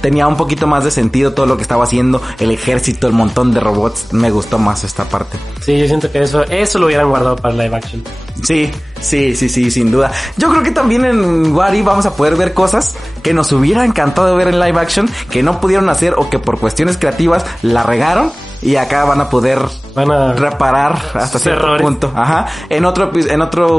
Tenía un poquito más de sentido todo lo que estaba haciendo, el ejército, el montón de robots. Me gustó más esta parte. Sí, yo siento que eso, eso lo hubieran guardado para live action. Sí, sí, sí, sí, sin duda. Yo creo que también en Wari vamos a poder ver cosas que nos hubiera encantado ver en live action, que no pudieron hacer o que por cuestiones creativas la regaron y acá van a poder Van a reparar hasta cierto errores. punto. Ajá. En otro, en otro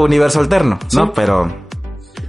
universo alterno, ¿no? Sí. Pero.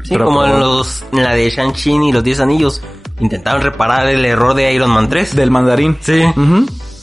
Sí, pero como en los en la de Shang-Chi y los 10 anillos. Intentaron reparar el error de Iron Man 3. Del mandarín. Sí.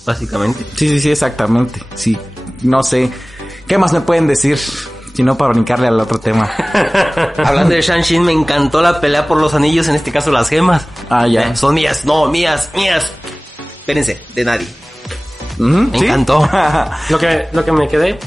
Básicamente. Sí, sí, sí, exactamente. Sí. No sé. ¿Qué más me pueden decir? Si no, para brincarle al otro tema. Hablando de Shang-Chi, me encantó la pelea por los anillos, en este caso las gemas. Ah, ya. Eh, Son mías, no, mías, mías. Espérense, de nadie. Me ¿sí? encantó. Lo que, lo que me quedé,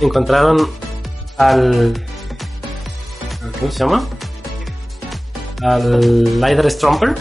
encontraron al... ¿Cómo se llama? Al Lider Stromper.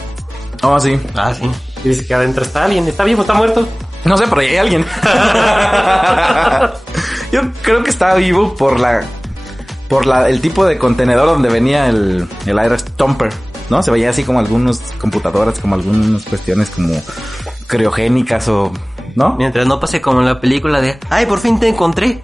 oh, sí. Ah, sí. Y dice que adentro está alguien. ¿Está vivo? ¿Está muerto? No sé, pero ahí hay alguien. Yo creo que estaba vivo por la. Por la, el tipo de contenedor donde venía el, el Air Stomper, ¿no? Se veía así como algunas computadoras, como algunas cuestiones como criogénicas o. ¿No? Mientras no pase como en la película de, ay, por fin te encontré.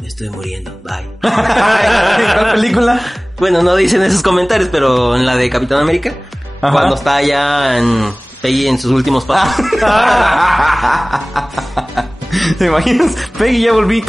Me estoy muriendo, bye. ¿En cuál película? bueno, no dicen esos comentarios, pero en la de Capitán América, Ajá. cuando está ya en Peggy en sus últimos pasos. ¿Te imaginas? Peggy, ya volví.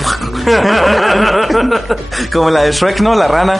Como la de Shrek, ¿no? La rana.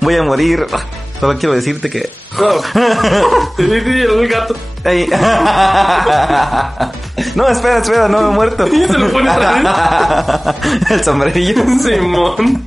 Voy a morir. Solo quiero decirte que... el gato. Ey. No, espera, espera, no me he muerto. se lo pone otra El sombrerillo. Simón.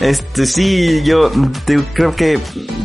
Este, sí, yo te- creo que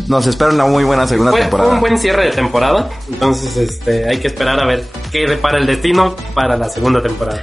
nos espera una muy buena segunda Fue, fue temporada. un buen cierre de temporada. Entonces, este, hay que esperar a ver qué depara el destino para la segunda temporada.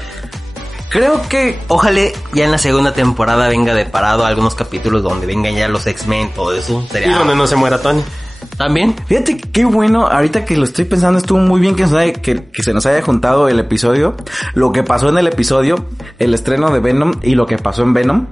Creo que Ojalá ya en la segunda temporada venga de parado algunos capítulos donde vengan ya los X-Men, todo eso. Y donde no se muera Tony. también. Fíjate que qué bueno, ahorita que lo estoy pensando, estuvo muy bien que, nos haya- que, que se nos haya juntado el episodio, lo que pasó en el episodio, el estreno de Venom y lo que pasó en Venom,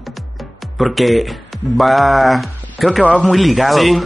porque va, creo que va muy ligado. Sí.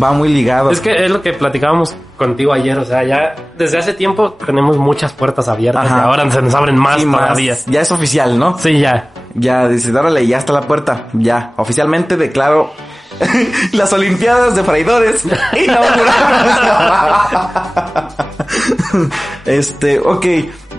Va muy ligado. Es que es lo que platicábamos contigo ayer. O sea, ya desde hace tiempo tenemos muchas puertas abiertas Ajá. y ahora se nos abren más Sí, más. todavía. Ya es oficial, ¿no? Sí, ya. Ya, dice, órale, ya está la puerta. Ya, oficialmente declaro las Olimpiadas de Traidores inauguradas. este, ok.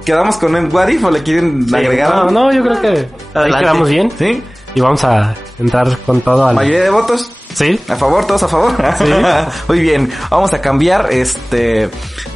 quedamos con el What If o le quieren agregar? No, no, yo creo que ahí Adelante. quedamos bien. ¿Sí? Y vamos a entrar con todo al... ¿Mayoría de votos? Sí. ¿A favor? ¿Todos a favor? Muy bien. Vamos a cambiar este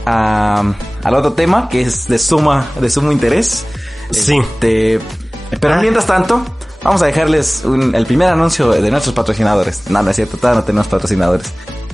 a, al otro tema que es de suma, de sumo interés. Sí. Este, pero mientras tanto, vamos a dejarles un- el primer anuncio de nuestros patrocinadores. No, no es cierto, todavía no tenemos patrocinadores.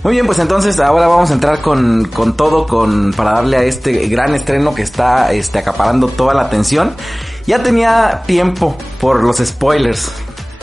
Muy bien, pues entonces ahora vamos a entrar con, con todo con, para darle a este gran estreno que está este, acaparando toda la atención. Ya tenía tiempo por los spoilers.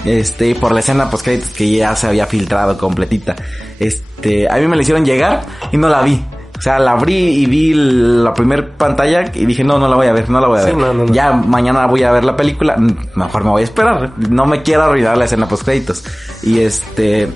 Este, por la escena post créditos que ya se había filtrado completita. Este, a mí me la hicieron llegar y no la vi. O sea, la abrí y vi la primer pantalla y dije, no, no la voy a ver, no la voy a Sí, ver. no, no, no. Ya mañana voy a ver la película, mejor me voy a esperar. No me quiero arruinar la escena post créditos. Y este,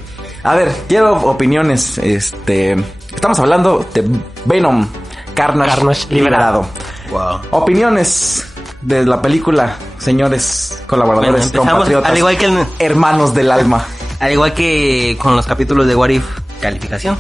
a ver, quiero opiniones. Este, estamos hablando de Venom, Carnage, Carnage liberado. liberado. Wow. Opiniones de la película, señores colaboradores, Bueno, compatriotas, al igual que el- hermanos del alma. Al igual que con los capítulos de What If, calificación.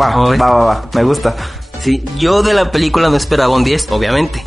Va, ¿Cómo va, va, va, me gusta. Sí, yo de la película no esperaba un 10, obviamente.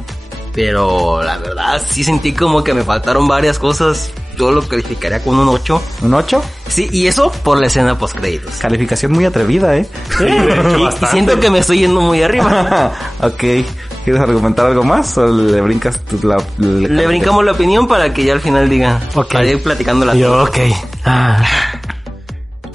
Pero la verdad sí sentí como que me faltaron varias cosas. Yo lo calificaría con un 8. ¿Un 8? Sí, y eso por la escena post créditos. Calificación muy atrevida, ¿eh? Sí, Y, siento que me estoy yendo muy arriba. ok. ¿Quieres argumentar algo más o le brincas tú la... Le brincamos la opinión para que ya al final diga. Ok. Para ir platicando la Yo, ok. Ah.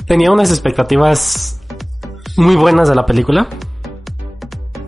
Tenía unas expectativas muy buenas de la película.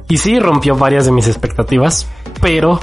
Y sí, rompió varias de mis expectativas, pero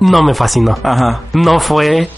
no me fascinó. Ajá. No fue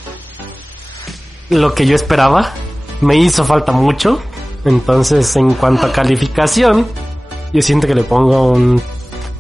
lo que yo esperaba. Me hizo falta mucho. Entonces, en cuanto a calificación, yo siento que le pongo un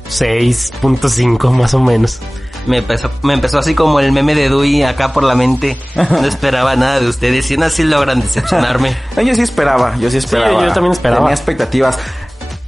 6.5 más o menos. Me empezó, me empezó así como el meme de Dewey acá por la mente. No esperaba nada de ustedes. Y aún así logran decepcionarme. No, Yo sí esperaba, yo sí esperaba. yo también esperaba. Tenía expectativas.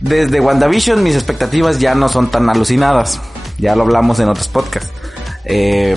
Desde WandaVision mis expectativas ya no son tan alucinadas. Ya lo hablamos en otros podcasts. Eh,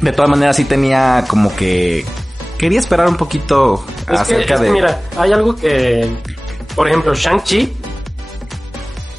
de todas maneras sí tenía como que... Quería esperar un poquito Es que, acerca que de... mira, hay algo que, por ejemplo, Shang-Chi,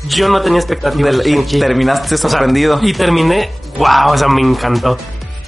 yo no tenía expectativas del- y Shang-Chi. terminaste O sea, sorprendido. y terminé, wow, o sea, me encantó.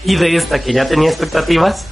Y de esta que ya tenía expectativas,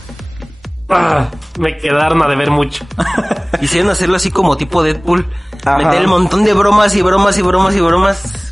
ah, me quedaron a deber mucho. Hicieron hacerlo así como tipo Deadpool. Ajá. Meter el montón de bromas y bromas y bromas y bromas.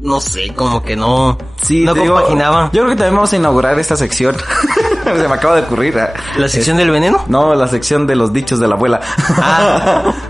No sé, como que no. Sí, no te digo, compaginaba. yo creo que también vamos a inaugurar esta sección. Se me acaba de ocurrir. ah. La sección del veneno. No, la sección de los dichos de la abuela. Ah.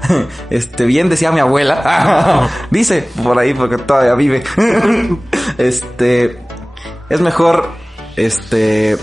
Este, bien decía mi abuela. Dice por ahí porque todavía vive. Este, es mejor, este,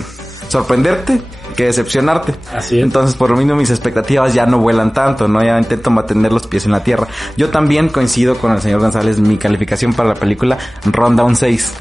sorprenderte que decepcionarte. Así es. Entonces, por lo mismo, mis expectativas ya no vuelan tanto, ¿no? Ya intento mantener los pies en la tierra. Yo también coincido con el señor González. Mi calificación para la película ronda un 6.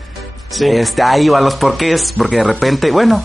Sí. Este, ahí va los porqués, porque de repente, bueno,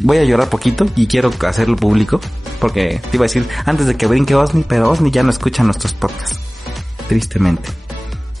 voy a llorar poquito y quiero hacerlo público, porque te iba a decir antes de que brinque Osni, pero Osni ya no escucha nuestros podcasts, tristemente.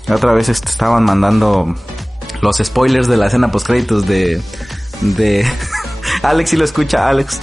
La otra vez estaban mandando los spoilers de la escena post créditos de, de, Alex si lo escucha, Alex.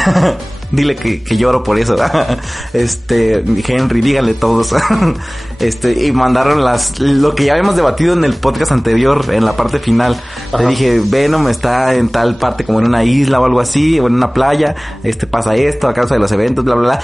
Dile que, que lloro por eso. este, Henry, díganle todos. este, y mandaron las, lo que ya habíamos debatido en el podcast anterior, en la parte final. Ajá. dije, Venom está en tal parte como en una isla o algo así, o en una playa. Este, pasa esto a causa de los eventos, bla, bla, bla.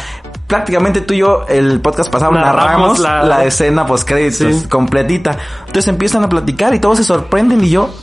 Prácticamente tú y yo, el podcast pasado, Narramos narramos la, la- escena post créditos Sí. completita. Entonces empiezan a platicar y todos se sorprenden y yo,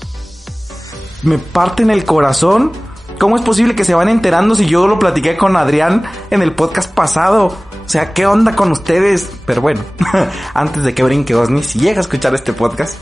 me parten el corazón. ¿Cómo es posible que se van enterando si yo lo platiqué con Adrián en el podcast pasado? O sea, ¿qué onda con ustedes? Pero bueno, antes de que brinque Osni, si llega a escuchar este podcast,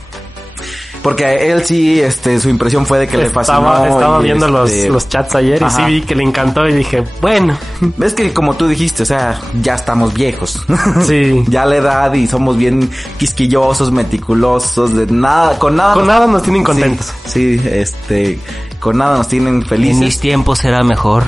porque a él sí, este, su impresión fue de que le fascinó. estaba viendo los, este, los chats ayer y sí vi que le encantó y dije, bueno, Ves que como tú dijiste, o sea, ya estamos viejos. Sí. ya la edad y somos bien quisquillosos, meticulosos, de nada, con nada. Con nada nos tienen contentos. Sí, sí, este, con nada nos tienen En felices. mis tiempos era mejor.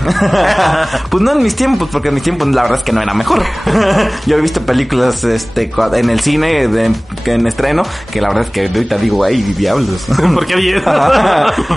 pues no en mis tiempos, porque en mis tiempos la verdad es que no era mejor. Yo he visto películas este en el cine de- que en estreno, que la verdad es que ahorita digo, ay, diablos. ¿Por qué bien?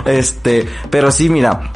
este, pero sí, mira,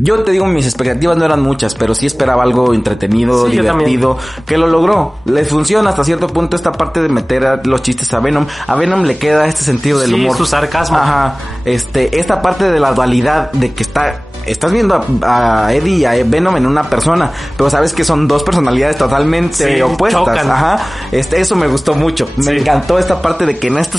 Yo te digo, mis expectativas no eran muchas, pero sí esperaba algo entretenido, Sí, divertido, que lo logró. Les funciona hasta cierto punto esta parte de meter a los chistes a Venom. A Venom le queda este sentido del Sí, humor. su sarcasmo. Ajá. Este, esta parte de la dualidad de que está estás viendo a, a Eddie y a Venom en una persona, pero sabes que son dos personalidades totalmente Sí, opuestas. chocan. Ajá. Este, eso me gustó mucho. Me encantó esta parte de que en esto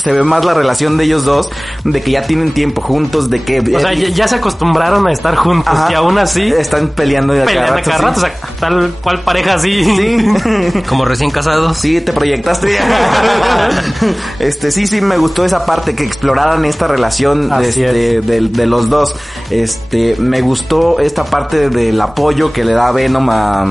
se ve más la relación de ellos dos, de que ya tienen tiempo juntos, de que O sea, ya, ya se acostumbraron a estar juntos Ajá. y aún así están peleando de pelean cada rato. O sea, tal cual pareja así. Sí. Como recién casados. Sí, te proyectaste. este, sí, sí, me gustó esa parte que exploraran esta relación de, este, de, de los dos. Este, me gustó esta parte del apoyo que le da Venom a...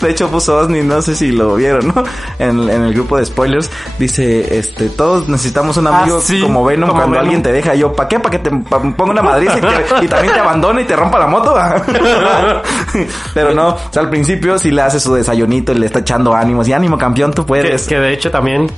De hecho puso Osni, no sé si lo vieron, ¿no? En, en el grupo de spoilers. Dice, este, todos necesitamos un Ah, amigo sí, como Venom como cuando Venom. alguien te deja. Y yo, ¿para qué? ¿Para que te pa- ponga una madriza y, te- y también te abandone y te rompa la moto? Pero no, o sea, al principio sí le hace su desayunito y le está echando ánimos. Y ánimo, campeón, tú Que, puedes. que de hecho también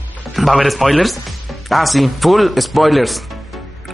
va a haber spoilers. Ah, sí, full spoilers.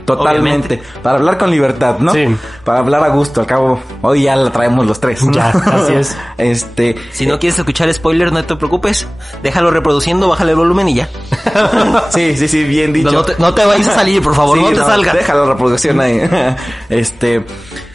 Totalmente. Para hablar con libertad, ¿no? Sí. Para hablar a gusto. Al cabo, hoy ya la traemos los tres. Ya, así es. Este. Si no quieres escuchar spoiler, no te preocupes. Déjalo reproduciendo, bájale el volumen y ya. Sí, sí, sí, bien dicho. No, no te, no te vayas a salir, por favor, Sí, no te salgas. Deja la reproducción ahí. este.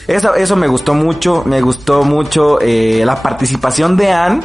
Eso, eso me gustó mucho. Me gustó mucho eh, la participación de Anne.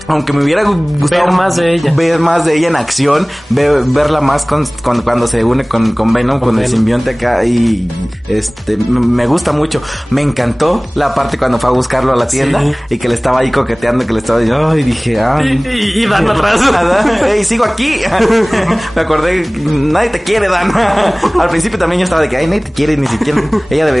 Aunque me hubiera gu- gustado Ver más de ella. ver más de ella en acción, ver- verla más con, con- cuando se une con, con Venom, con, el simbionte acá y este me gusta mucho. Me encantó la parte cuando fue a buscarlo a la tienda Sí. y que le estaba ahí coqueteando, que le estaba diciendo, ay, dije, ah. Y, y, y Dan atrás. Nada. Ey, sigo aquí. Me acordé, nadie te quiere, Dan. Al principio también yo estaba de que, ay, nadie te quiere, ni siquiera. Ella debe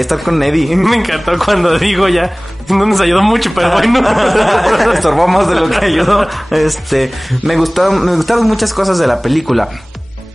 estar con Eddie. Me encantó cuando digo ya. No nos ayudó mucho, pero bueno. Estorbó más de lo que ayudó. Este, me gustaron, me gustaron muchas cosas de la película.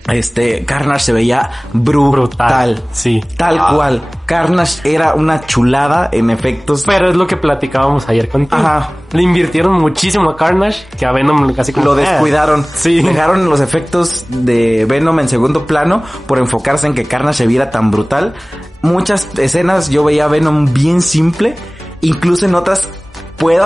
Este, Carnage se veía brutal. Brutal, sí. Tal cual. Carnage era una chulada en efectos. Pero es lo que platicábamos ayer contigo. Ajá. Le invirtieron muchísimo a Carnage que a Venom casi como lo eh, descuidaron. Sí. Dejaron los efectos de Venom en segundo plano por enfocarse en que Carnage se viera tan brutal. Muchas escenas yo veía a Venom bien simple. Incluso en otras puedo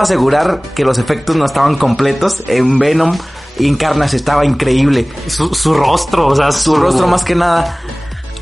asegurar que los efectos no estaban completos. En Venom y en Carnage estaba increíble. Su, su rostro, o sea, Su rostro más que nada.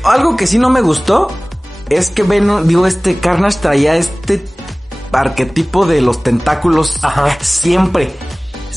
Algo que sí no me gustó es que Venom, digo, este Carnage traía este arquetipo de los tentáculos Ajá. siempre.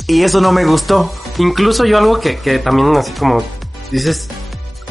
Y eso no me gustó. Incluso yo algo que, que también así como dices,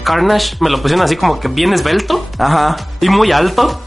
Carnage me lo pusieron así como que bien esbelto Ajá. y muy alto.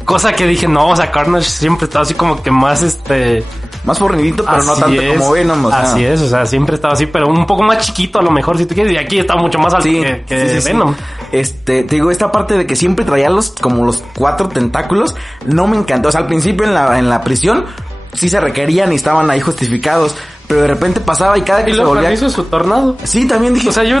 Cosa que dije, no, o sea, Carnage siempre está así como que más este... Más fornidito, pero no tanto es, como Venom. O sea. Así es, o sea, siempre estaba así, pero un poco más chiquito a lo mejor si tú quieres. Y aquí está mucho más alto Sí, que, que sí, sí, sí. Venom. Este, te digo, esta parte de que siempre traía los, como los cuatro tentáculos, no me encantó. O sea, al principio en la, en la prisión, sí se requerían y estaban ahí justificados. Pero de repente pasaba y cada que Y se volvía... hizo su tornado. Sí, también dije... O sea, yo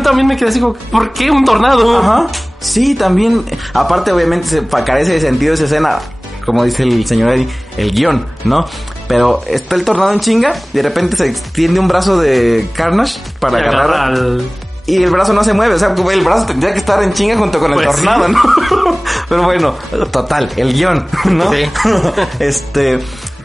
también me quedé así como, ¿por qué un tornado? Ajá. Sí, también. Aparte, obviamente, se carece de sentido esa escena. Como dice el señor Eddie, el guion, ¿no? Pero está el tornado en chinga. Y de repente se extiende un brazo de Carnage para agarrar. agarra al... Y el brazo no se mueve. O sea, el brazo tendría que estar en chinga junto con el Pues tornado, sí. ¿no? Pero bueno, total, el guion, ¿no? Sí. este.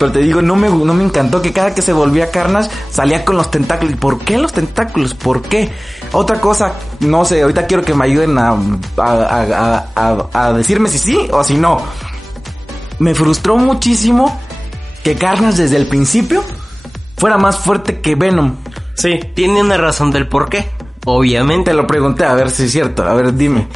Pero te digo, no me, no me encantó que cada que se volvía Carnage salía con los tentáculos. ¿Y por qué los tentáculos? ¿Por qué? Otra cosa, no sé, ahorita quiero que me ayuden a, a, a, a- a decirme si sí o si no. Me frustró muchísimo que Carnage desde el principio fuera más fuerte que Venom. Sí. Tiene una razón del por qué. Obviamente. Te lo pregunté, a ver si es cierto. A ver, dime.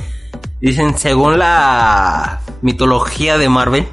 Dicen, según la mitología de Marvel,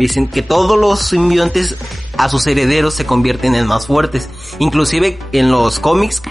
dicen que todos los simbiontes a sus herederos se convierten en más fuertes. Inclusive en los cómics,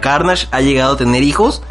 Carnage ha llegado a tener hijos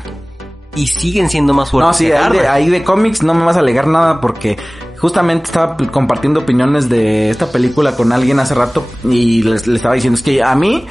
y siguen siendo más fuertes. No, sí, ahí de, ahí de cómics no me vas a alegar nada porque justamente estaba compartiendo opiniones de esta película con alguien hace rato y les, le estaba diciendo, es que a mí,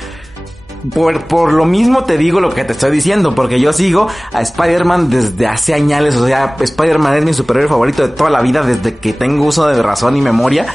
por, por lo mismo te digo lo que te estoy diciendo, porque yo sigo a Spider-Man desde hace años, o sea, Spider-Man es mi superhéroe favorito de toda la vida desde que tengo uso de razón y memoria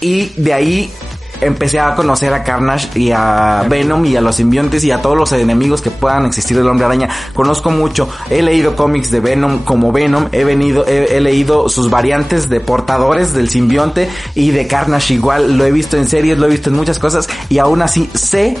y de ahí empecé a conocer a Carnage y a Venom y a los simbiontes y a todos los enemigos que puedan existir del hombre araña. Conozco mucho, he leído cómics de Venom como Venom, he venido, he, he leído sus variantes de portadores del simbionte y de Carnage igual, lo he visto en series, lo he visto en muchas cosas y aún así sé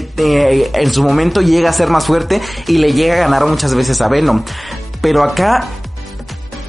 que en su momento llega a ser más fuerte y le llega a ganar muchas veces a Venom. Pero acá,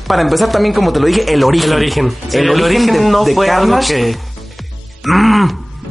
para empezar también como te lo dije, el origen. El origen. Sí, el, origen, de, no de fue algo que... Mm,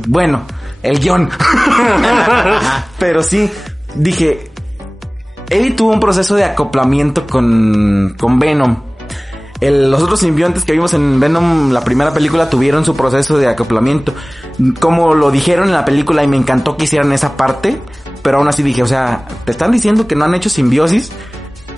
bueno, el guion. Pero sí, dije, Eddie tuvo un proceso de acoplamiento con, con Venom. El- los otros simbiontes que vimos en Venom, la primera película, tuvieron su proceso de acoplamiento. Como lo dijeron en la película y me encantó que hicieran esa parte, pero aún así dije, o sea, te están diciendo que no han hecho simbiosis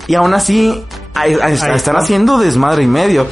y aún así a- a- están está. haciendo desmadre y medio.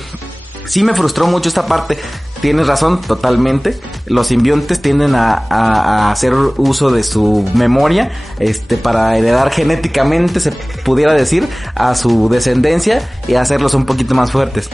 Sí me frustró mucho esta parte. Tienes razón, totalmente. Los simbiontes tienden a, a- a hacer uso de su memoria, este, para heredar genéticamente, se pudiera decir, a su descendencia y hacerlos un poquito más fuertes.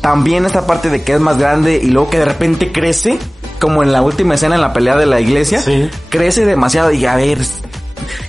También esta parte de que es más grande y luego que de repente crece, como en la última escena en la pelea de la iglesia, Sí. crece demasiado y a ver,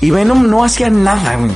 y Venom no hacía nada, güey.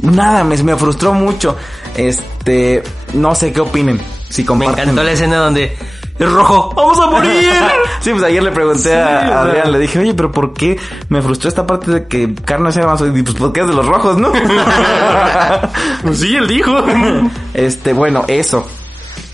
Nada, me, me frustró mucho. Este, no sé qué opinen. Si Me encantó la escena donde es rojo, vamos a morir. sí, pues ayer le pregunté Sí, a. Adrián, le dije, oye, pero ¿por qué me frustró esta parte de que Carnage sea más... Y pues porque es de los rojos, ¿no? Pues sí, él dijo. este, bueno, eso.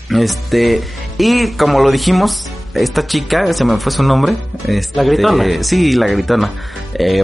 Este, y como lo dijimos, esta chica, se me fue su nombre. Este, La gritona. Sí, la gritona. Eh,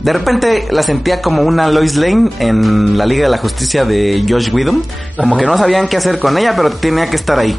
de repente la sentía como una Lois Lane en la Liga de la Justicia de Josh Whedon. Como Ajá. que no sabían qué hacer con ella, pero tenía que estar ahí.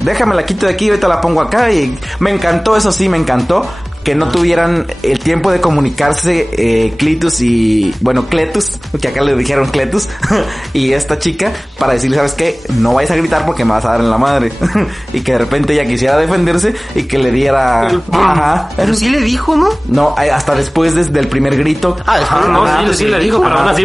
Déjame la quito de aquí, ahorita la pongo acá y me encantó, eso sí, me encantó que no tuvieran el tiempo de comunicarse eh, Clitus y, bueno, Cletus, que acá le dijeron Cletus, y esta chica para decirle, ¿sabes qué? No vayas a gritar porque me vas a dar en la madre. y que de repente ella quisiera defenderse y que le diera... Ajá. Pero sí le dijo, ¿no? No, eh, hasta después desde el primer grito. Ah, después Ajá, No, sí, sí le dijo, pero aún así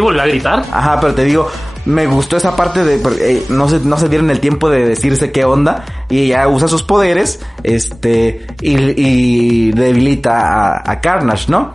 volvió a gritar. Ajá, pero te digo, me gustó esa parte de eh, no se no se dieron el tiempo de decirse qué onda y ella usa sus poderes, este y, y debilita a, Carnage, ¿no?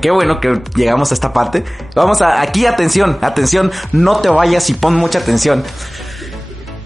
Qué bueno que llegamos a esta parte. Vamos a aquí atención, atención, no te vayas y pon mucha atención.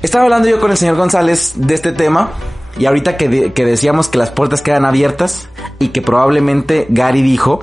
Estaba hablando yo con el señor González de este tema y ahorita que, que decíamos que las puertas quedan abiertas y que probablemente Gary dijo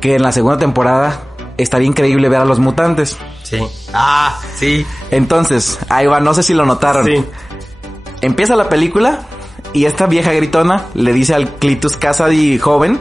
que en la segunda temporada estaría increíble ver a los mutantes. Sí. Ah, sí. Entonces, ahí va, no sé si lo notaron. Sí. Empieza la película y esta vieja gritona le dice al Clitus Cassidy joven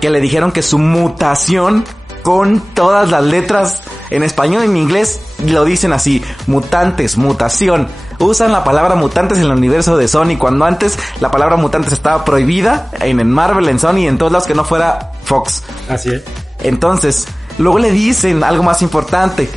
que le dijeron que su mutación con todas las letras en español y en inglés lo dicen así, mutantes, mutación. Usan la palabra mutantes en el universo de Sony cuando antes la palabra mutantes estaba prohibida en, en Marvel, en Sony y en todos lados que no fuera Fox. Así es. Entonces, luego le dicen algo más importante,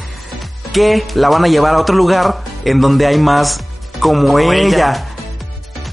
que la van a llevar a otro lugar en donde hay más como, Como ella. ella.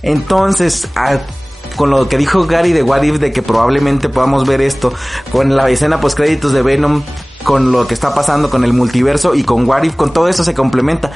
Entonces, a- con lo que dijo Gary de What If de que probablemente podamos ver esto, con la escena post créditos de Venom, con lo que está pasando con el multiverso y con What If, con todo eso se complementa.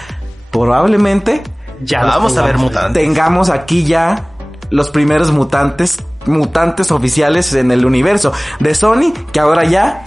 Probablemente Ya Vamos a ver mutantes. tengamos aquí ya los primeros mutantes, mutantes oficiales en el universo de Sony, que ahora ya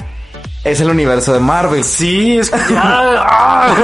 es el universo de Marvel. Sí, es.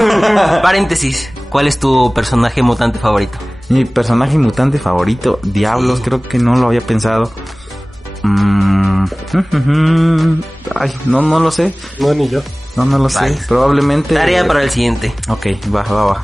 Paréntesis. ¿Cuál es tu personaje mutante favorito? Mi personaje mutante favorito, Diablos, Sí. creo que no lo había pensado. Mm, ay, no, no lo sé. No, ni yo. No, no lo sé. Probablemente. Tarea para el siguiente. Ok, va, va, va.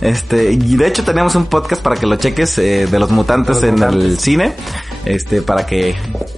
este, y de hecho tenemos un podcast para que lo cheques eh, de los mutantes Los en el cine. Este, para que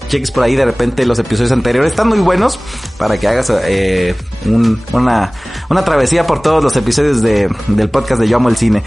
cheques por ahí de repente los episodios anteriores. Están muy buenos para que hagas eh, un- una, una travesía por todos los episodios de, del podcast de Yo Amo el Cine.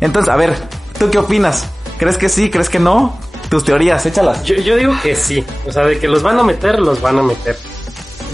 Entonces, a ver, ¿tú qué opinas? ¿Crees que sí? ¿Crees que no? Tus teorías, échalas. Yo, yo digo que sí. O sea, de que los van a meter, los van a meter.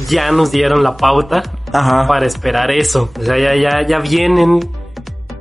Ya nos dieron la pauta Ajá. para esperar eso. O sea, ya, ya, ya vienen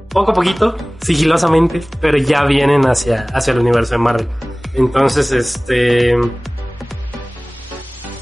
poco a poquito, sigilosamente, pero ya vienen hacia, hacia el universo de Marvel. Entonces, este.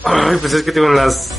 Ay, pues es que tienen las.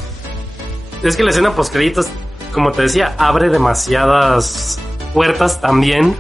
Es que la escena post créditos, como te decía, abre demasiadas puertas también.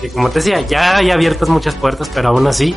Que como te decía, ya hay abiertas muchas puertas, pero aún así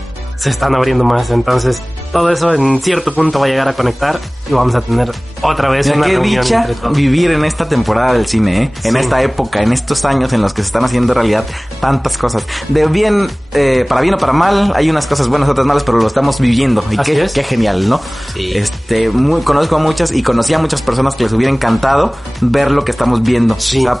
se están abriendo más. Entonces, todo eso en cierto punto va a llegar a conectar y vamos a tener otra vez Mira, una qué reunión dicha entre todos. vivir en esta temporada del cine, ¿eh? En Sí. esta época, en estos años en los que se están haciendo realidad tantas cosas. De bien, eh, para bien o para mal, hay unas cosas buenas, otras malas, pero lo estamos viviendo. Y Así qué, es. qué genial, ¿no? Sí. Este, muy, conozco a muchas y conocí a muchas personas que les hubiera encantado ver lo que estamos viendo. Sí. O sea,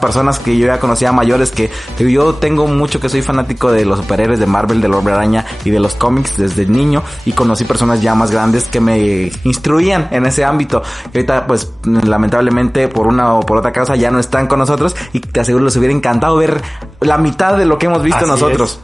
personas que yo ya conocía mayores que, yo tengo mucho que soy fanático de los superhéroes de Marvel, del Hombre Araña y de los cómics desde niño y conocí personas ya más grandes que me instruían en ese ámbito. Ahorita, pues, lamentablemente, por una o por otra causa ya no están con nosotros y te aseguro les hubiera encantado ver la mitad de lo que hemos visto Así nosotros.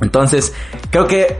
Entonces, creo que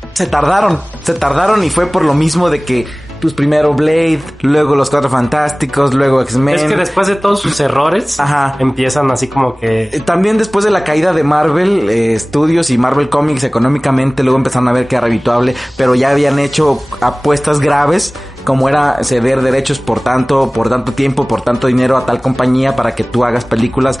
se tardaron, se tardaron y fue por lo mismo de que, pues primero Blade, luego los Cuatro Fantásticos, luego X-Men. Es que después de todos sus errores, Ajá. empiezan así como que... Eh, También después de la caída de Marvel eh, Studios y Marvel Comics económicamente, luego empezaron a ver que era redituable, pero ya habían hecho apuestas graves, como era ceder derechos por tanto, por tanto tiempo, por tanto dinero a tal compañía para que tú hagas películas,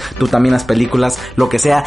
tú también hagas películas, lo que sea.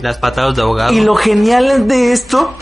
Las patadas de abogado. Y lo genial de esto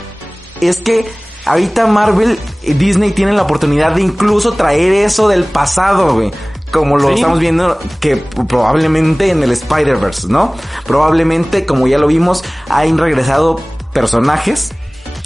es que ahorita Marvel y Disney tienen la oportunidad de incluso traer eso del pasado, güey. Como lo Sí. estamos viendo que probablemente en el Spider-Verse, ¿no? Probablemente, como ya lo vimos, han regresado personajes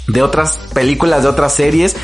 de otras películas, de otras series,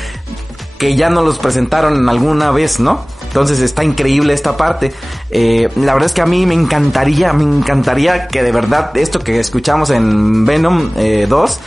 que ya nos los presentaron alguna vez, ¿no? Entonces está increíble esta parte. Eh, la verdad es que a mí me encantaría, me encantaría que de verdad esto que escuchamos en Venom eh, 2,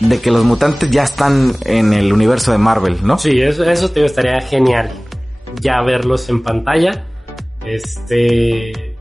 de que los mutantes ya están en el universo de Marvel, ¿no? Sí, eso, eso te estaría genial. Ya verlos en pantalla. Este...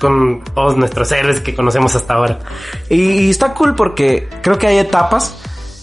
Con todos nuestros héroes que conocemos hasta ahora. Y, y está cool porque creo que hay etapas.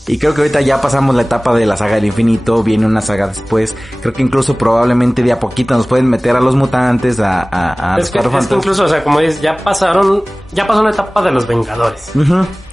Y creo que ahorita ya pasamos la etapa de la saga del infinito, viene una saga después. Creo que incluso probablemente de a poquito nos pueden meter a los mutantes, a, a, a los es, que, es que incluso, o sea, como dices, ya pasaron... Ya pasó la etapa de los Vengadores.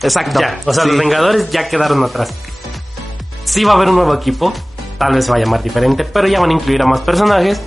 Exacto. Ya, o sea, Sí. los Vengadores ya quedaron atrás. Sí va a haber un nuevo equipo, tal vez se va a llamar diferente, pero ya van a incluir a más personajes.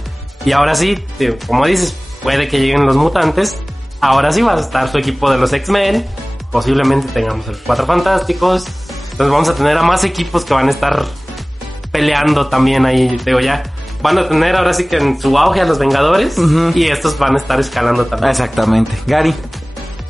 Y ahora sí, te- como dices, puede que lleguen los mutantes. Ahora sí va a estar su equipo de los X-Men. Posiblemente tengamos a los Cuatro Fantásticos. Entonces vamos a tener a más equipos que van a estar peleando también ahí. te Digo, ya van a tener ahora sí que en su auge a los Vengadores. Y estos van a estar escalando también. Exactamente. Gary.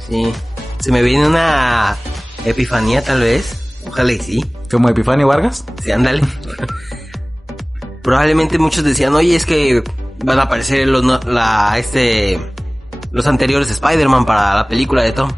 Sí. Se me viene una epifanía tal vez. Ojalá y sí. Como Epifanio Vargas. Sí, ándale. Probablemente muchos decían, oye, es que van a aparecer los, la, este, los anteriores Spider-Man para la película de Tom.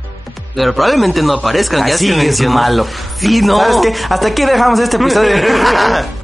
Pero probablemente no aparezcan, ya se es mencionó. malo. Sí, no. ¿Sabes qué? Hasta aquí dejamos este episodio.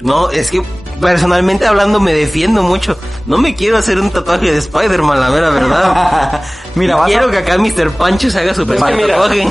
No, es que personalmente hablando me defiendo mucho. No me quiero hacer un tatuaje de Spider-Man, la mera verdad. Mira, vas quiero a... que acá Mr. Pancho se haga su primer mira. tatuaje.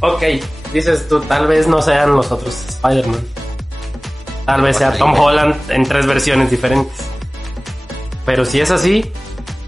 Ok, dices tú, tal vez no sean los otros Spider-Man. Tal vez sea Tom Holland en tres versiones diferentes. Pero si es así,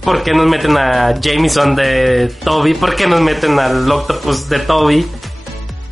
¿por qué nos meten a Jameson de Toby? ¿Por qué nos meten al Octopus de Toby?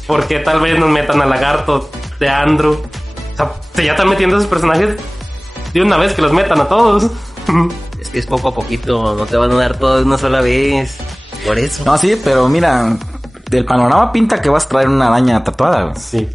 ¿Por qué tal vez nos metan al Lagarto de Andrew? O sea, se ya están metiendo esos personajes de una vez que los metan a todos. Es que es poco a poquito, no te van a dar todo de una sola vez. Por eso. No, sí, pero mira, del panorama pinta que vas a traer una araña tatuada. güey. Sí.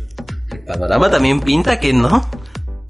El panorama también pinta que no.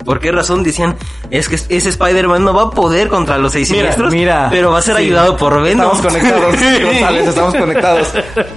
¿Por qué razón decían? Es que ese Spider-Man no va a poder contra los seis Mira, siniestros, mira. pero va a ser Sí. ayudado por Venom. Estamos conectados, González, estamos conectados.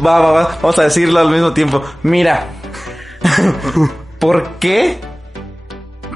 Va, va, va. Vamos a decirlo al mismo tiempo. Mira. ¿Por qué?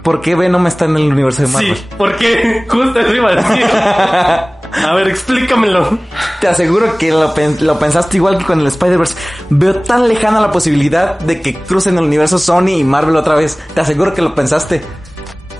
¿Por qué Venom está en el universo de Marvel? Sí, porque justo eso iba a decir. A ver, explícamelo. Te aseguro que lo, pen- lo pensaste igual que con el Spider-Verse. Veo tan lejana la posibilidad de que crucen el universo Sony y Marvel otra vez. Te aseguro que lo pensaste.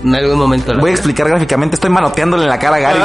En algún momento. Voy a explicar gráficamente. Estoy manoteándole la cara a Gary.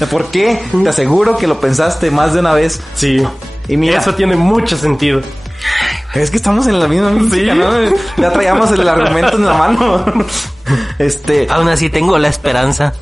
¿Por qué? Te aseguro que lo pensaste más de una vez. Sí. Y mira, Eso tiene mucho sentido. Es que estamos en la misma música, ¿no? Ya traíamos el argumento en la mano. Este, Aún así tengo la esperanza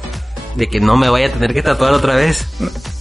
de que no me vaya a tener que tatuar otra vez.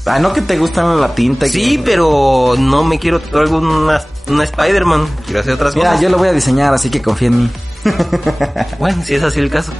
ah, no que te gustan la tinta. y Sí, que- pero no me quiero tatuar una, una Spider-Man. Quiero hacer otras Mira, cosas. yo lo voy a diseñar, así que confía en mí. Bueno, si es así el caso.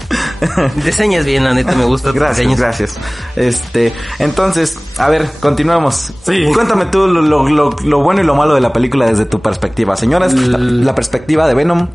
Diseñas bien, la neta, me gusta. Gracias, diseños. gracias. Este, entonces, a ver, continuamos. Sí. Cuéntame tú lo, lo- lo- lo bueno y lo malo de la película desde tu perspectiva. Señores, la, la perspectiva de Venom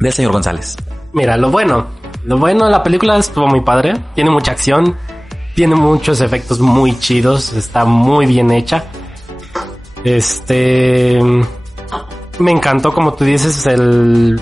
del señor González. Mira, lo bueno. Lo bueno de la película estuvo muy padre. Tiene mucha acción. Tiene muchos efectos muy chidos. Está muy bien hecha. Este... Me encantó, como tú dices, el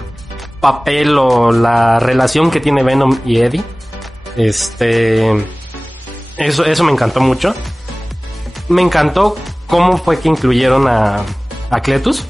papel o la relación que tiene Venom y Eddie. Este... Eso, eso me encantó mucho. Me encantó cómo fue que incluyeron a, a Cletus.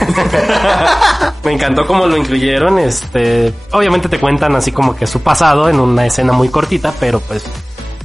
Me encantó cómo lo incluyeron. Este, obviamente te cuentan así como que su pasado en una escena muy cortita, pero pues,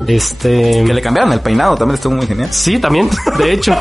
este, Que le cambiaron el peinado, también estuvo muy genial. sí, también, de hecho,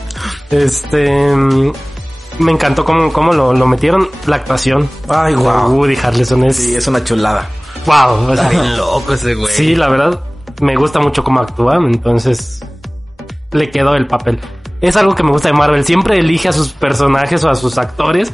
este, me encantó cómo, cómo lo, lo metieron la actuación. Ay, wow. Woody Harrelson es, Sí, es una chulada. wow, o sea, loco ese güey. sí, la verdad, me gusta mucho cómo actúa, entonces le quedó el papel. Es algo que me gusta de Marvel. Siempre elige a sus personajes o a sus actores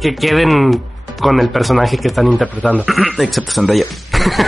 que queden con el personaje que están interpretando. Excepto Zendaya.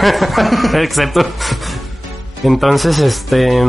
Excepto. Entonces, este.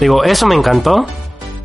Digo, eso me encantó.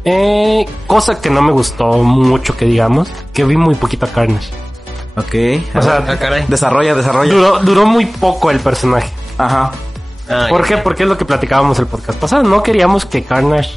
Eh, cosa que no me gustó mucho, que digamos, que vi muy poquito a Carnage. Ok. O sea, Ah, caray. desarrolla, desarrolla. duró, duró muy poco el personaje. Ajá. Ah, ¿Por qué? Porque es lo que platicábamos el podcast pasado. No queríamos que Carnage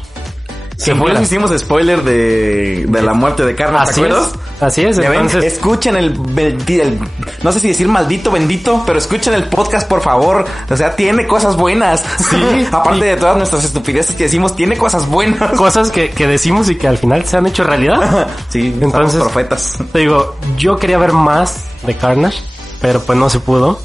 Incluso fuera. hicimos spoiler de, de la muerte de Carmen, ¿te Así acuerdas? es. Así es. Ven, escuchen el, el- el- no sé si decir maldito bendito, pero escuchen el podcast por favor. O sea, tiene cosas buenas. Sí. Aparte de todas nuestras estupideces que decimos, tiene cosas buenas. cosas que, que decimos y que al final se han hecho realidad. sí, Entonces- entonces profetas. Te digo, yo quería ver más de Carnage, pero pues no se pudo.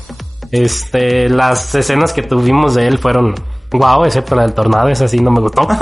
Este, las escenas que tuvimos de él fueron wow, excepto la del tornado, esa sí no me gustó.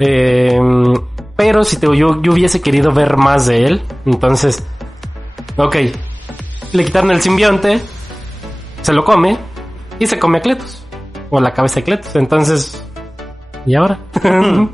Eh, pero si te digo, yo, yo hubiese querido ver más de él, entonces, ok, le quitaron el simbionte, se lo come y se come a Cletus, o la cabeza de Cletus, entonces, ¿y ahora?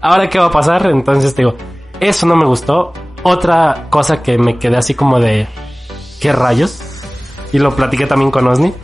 ¿Ahora qué va a pasar? Entonces te digo, eso no me gustó. Otra cosa que me quedé así como de, ¿qué rayos? Y lo platiqué también con Osni,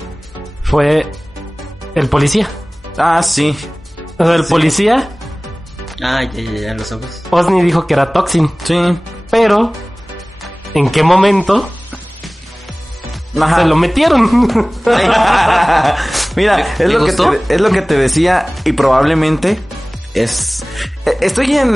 fue el policía. Ah, sí. O sea, el policía, Ah, ya, ya, ya, los ojos. Osni dijo que era Toxin, Sí. pero ¿en qué momento Ajá. se lo metieron? Mira, ¿Le- es lo, que te, es lo que te decía y probablemente es... eh, Estoy en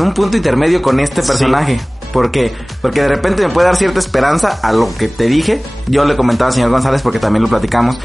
un punto intermedio con este personaje. ¿Por qué? Porque de repente me puede dar cierta esperanza a lo que te dije. Yo le comentaba al señor González porque también lo platicamos.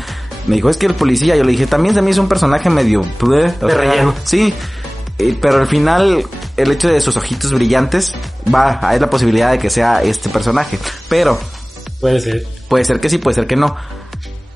Me dijo, es que el policía, yo le dije, también se me hizo un personaje medio... bleh, o De relleno. Sí, eh, pero al final el hecho de sus ojitos brillantes va, hay la posibilidad de que sea este personaje. Pero Puede ser. Puede ser que sí, puede ser que no.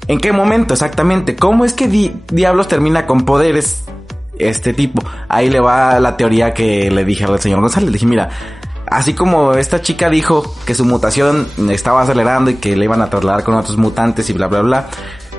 ¿En qué momento exactamente? ¿Cómo es que Di- Diablos termina con poderes este tipo? Ahí le va la teoría que le dije al señor González. Le dije, mira, así como esta chica dijo que su mutación estaba acelerando y que le iban a trasladar con otros mutantes y bla, bla, bla.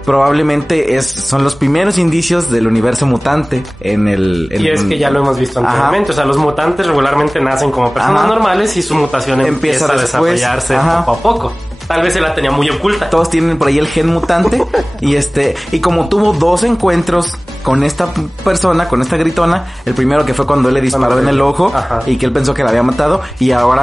Probablemente es, son los primeros indicios del universo mutante en el... en- Y es que ya lo hemos visto Ajá. anteriormente. O sea, los mutantes regularmente nacen como personas Ajá. normales y su mutación Empieza empieza, a después. desarrollarse Ajá. poco a poco. Tal vez se la tenía muy oculta. todos tienen por ahí el gen mutante y este y como tuvo dos encuentros con esta persona, con esta gritona, el primero que fue cuando él le disparó en el ojo Ajá. y que él pensó que la había matado y ahora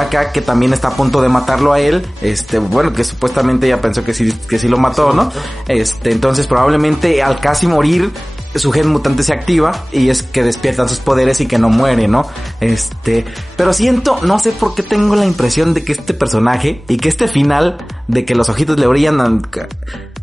acá que también está a punto de matarlo a él, este bueno, que supuestamente ella pensó que sí que sí lo mató, ¿no? Este, entonces probablemente al casi morir su gen mutante se activa y es que despiertan sus poderes y que no muere, ¿no? Este, pero siento, no sé por qué tengo la impresión de que este personaje y que este final de que los ojitos le brillan an-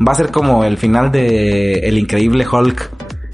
va a ser como el final de El Increíble Hulk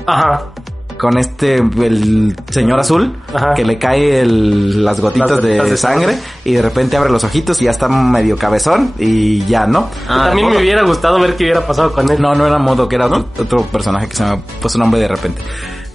Ajá. Con este el señor azul Ajá. que le cae el- las gotitas, Las de, de sangre, y de repente abre los ojitos y ya está medio cabezón y ya, ¿no? Ah, También me hubiera gustado ver qué hubiera pasado con él. No, no era modo, que era otro, otro personaje que se me puso su nombre de repente.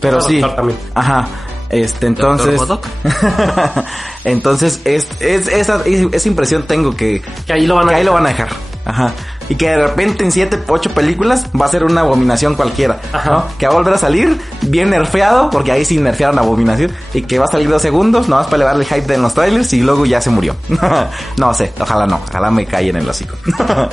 Pero sí. también. Ajá. Este, entonces. Entonces, es, es, esa, esa impresión tengo que, Que ahí lo van a que ahí lo van a dejar. Ajá. y que de repente en 7, 8 películas va a ser una abominación cualquiera, ¿no? Que va a volver a salir bien nerfeado, porque ahí sí nerfearon abominación, y que va a salir dos segundos, nomás para elevar el hype de los trailers y luego ya se murió. no sé, ojalá no, ojalá me caiga en el hocico.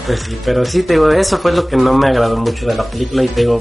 Pues sí, pero sí, te digo, eso fue lo que no me agradó mucho de la película y te digo,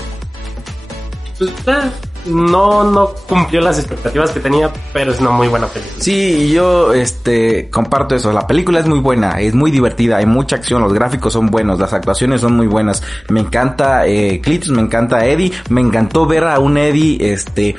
pues, eh, no, no cumplió las expectativas que tenía, pero es una muy buena película. Sí, yo este comparto eso. La película es muy buena, es muy divertida, hay mucha acción, los gráficos son buenos, las actuaciones son muy buenas. Me encanta eh, Clips, me encanta Eddie, me encantó ver a un Eddie este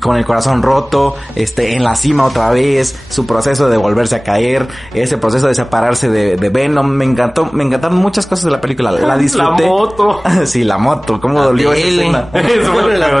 con el corazón roto, este en la cima otra vez, su proceso de volverse a caer, ese proceso de separarse de, de Venom, me encantó, me encantaron muchas cosas de la película, la disfruté. La moto. sí, la moto, cómo La dolió esa escena. Eso fue La lo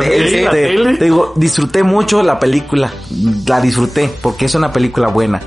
Este, te digo, disfruté mucho la película. La disfruté porque es una película buena.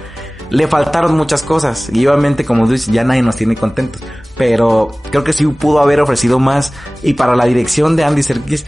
Le faltaron muchas cosas y obviamente como tú dices, ya nadie nos tiene contentos. Pero creo que sí pudo haber ofrecido más y para la dirección de Andy Serkis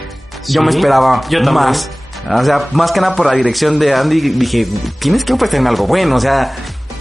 yo me esperaba yo más. O sea, más que nada por la dirección de Andy dije, tienes que ofrecerme algo bueno, o sea,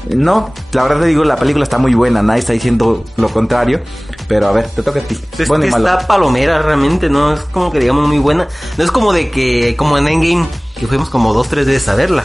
no, la verdad te digo, la película está muy buena, nadie está diciendo lo contrario, pero a ver, te toca a ti. Es Bueno que está palomera realmente, no es como que digamos muy buena. No es como de que, como en Endgame, que fuimos como dos, tres veces a verla.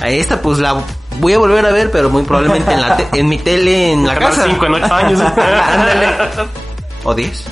A esta pues la voy a volver a ver, pero muy probablemente en, la te- en mi tele, en la casa. 5 en 8 años. Ándale. O 10.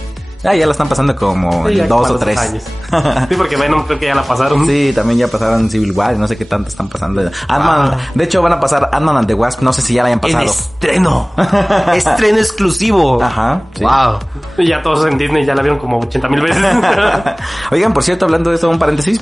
Ah, ya la están pasando como Sí, en dos o tres. años. Sí, porque Venom creo que ya la pasaron. Sí, también ya pasaron Civil War, no sé qué tanto están pasando. Ah. de hecho van a pasar Ant-Man and the Wasp, no sé si ya la hayan En pasado. estreno. estreno exclusivo. Ajá, sí. Wow. Y ya todos en Disney ya la vieron como 80 mil veces. Oigan, por cierto, hablando de esto, un paréntesis,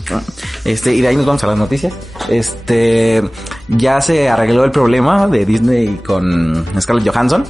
este, y de ahí nos vamos a las noticias. Este, ya se arregló el problema de Disney con Scarlett Johansson.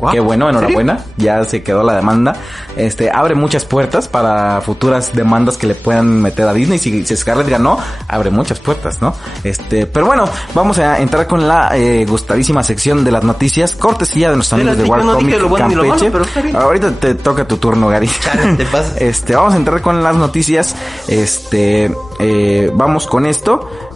Wow. Qué bueno, enhorabuena. Ya se quedó la demanda. Este, abre muchas puertas para futuras demandas que le puedan meter a Disney. Si, si Scarlett ganó, abre muchas puertas, ¿no? Este, pero bueno, vamos a entrar con la eh, gustadísima sección de las noticias. Cortesía de nuestros amigos de War no dije Comic lo bueno ni lo malo, Campeche. pero. Ahorita te toca tu turno, Gary. Te pasas. Este, vamos a entrar con las noticias. Este, eh, vamos con esto.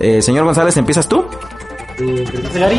Eh, señor González, ¿empiezas tú?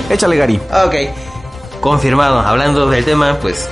Échale, Gary. Ok. Confirmado. Hablando del tema, pues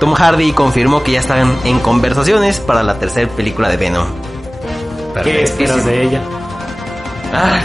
Tom Hardy confirmó que ya están en conversaciones para la tercera película de Venom. ¿Qué esperas de ella? Ah.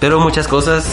Pero muchas cosas.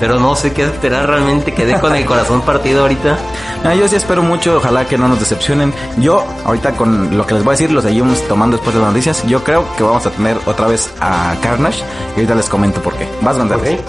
Pero no sé qué esperar realmente. Quedé con el corazón partido ahorita. Ah, yo sí espero mucho, ojalá que no nos decepcionen. Yo, ahorita con lo que les voy a decir, lo seguimos tomando después de las noticias. Yo creo que vamos a tener otra vez a Carnage. Y ahorita les comento por qué. Vas, González. Ok.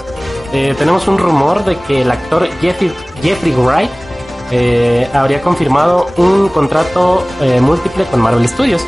Eh, tenemos un rumor de que el actor Jeffrey, Jeffrey Wright eh, habría confirmado un contrato eh, múltiple con Marvel Studios.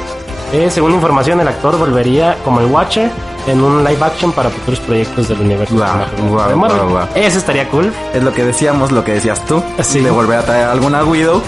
Eh, según información, el actor volvería como el Watcher en un live action para futuros proyectos del universo cinematográfico guau, de Marvel. guau. Eso estaría cool. Es lo que decíamos, lo que decías tú. Sí. De volver a traer alguna Widow.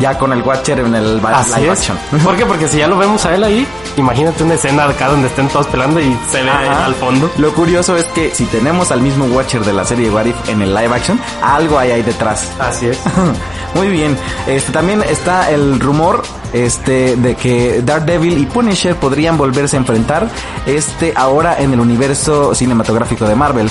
Ya con el Watcher en el Así live es. action. ¿Por qué? Porque si ya lo vemos a él ahí, imagínate una escena acá donde estén todos pelando y se ve Ajá. al fondo. Lo curioso es que si tenemos al mismo Watcher de la serie What If en el live action, algo hay ahí detrás. Así es. Muy bien. Este también está el rumor este de que Daredevil y Punisher podrían volverse a enfrentar este ahora en el universo cinematográfico de Marvel.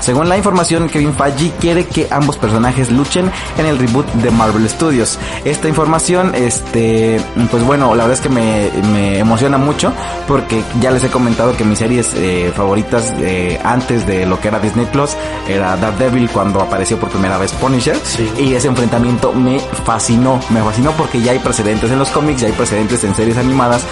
Según la información, Kevin Feige quiere que ambos personajes luchen en el reboot de Marvel Studios. Esta información este pues bueno, la verdad es que me, me emociona mucho porque ya les he comentado que mis series eh, favoritas eh, antes de lo que era Disney Plus era Daredevil cuando apareció por primera vez Punisher Sí. y ese enfrentamiento me fascinó, me fascinó porque ya hay precedentes en los cómics, ya precedentes en series animadas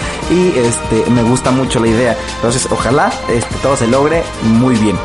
y este me gusta mucho la idea. Entonces, ojalá este todo se logre muy bien.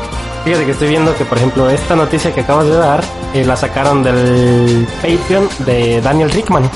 Fíjate que estoy viendo que, por ejemplo, esta noticia que acabas de dar, eh, la sacaron del Patreon de Daniel Rickman.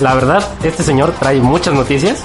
La verdad, este señor trae muchas noticias.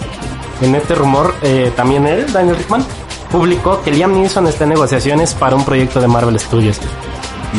En este rumor, eh, también él, Daniel Rickman, publicó que Liam Neeson está en negociaciones para un proyecto de Marvel Studios.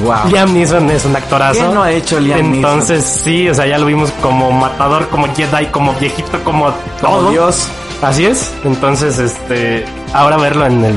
Wow. Liam Neeson es un actorazo. ¿Qué no ha hecho Liam Entonces, sí, o sea, ya lo vimos como matador, como Jedi, como viejito, como Como todo. Dios. Así es. Entonces, este, ahora verlo en el,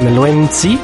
en el UNC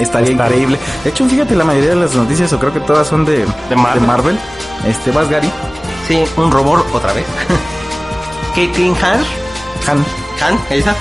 Estaría Está- increíble. De hecho, fíjate, la mayoría de las noticias, o creo que todas son de, De Marvel. Este, vas Gary. Sí, un rumor otra vez. Caitlyn Han, Han. Han, esa,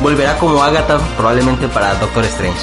volverá como Agatha probablemente para Doctor Strange.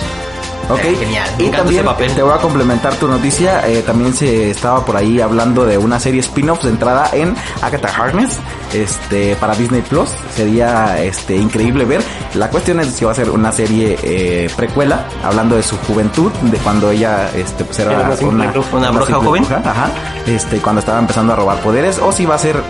Ok, Eh, genial, me y también ese papel. te voy a complementar tu noticia. eh, también se estaba por ahí hablando de una serie spin-off centrada en Agatha Harkness, este, para Disney Plus. Sería, este, increíble ver. La cuestión es si va a ser una serie eh, precuela, hablando de su juventud, de cuando ella, este, pues era Era una bruja. Una bruja joven. ajá, este, cuando estaba empezando a robar poderes, o si va a ser,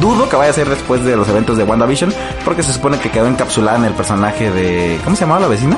dudo que vaya a ser después de los eventos de WandaVision, porque se supone que quedó encapsulada en el personaje de, ¿cómo se llamaba la vecina?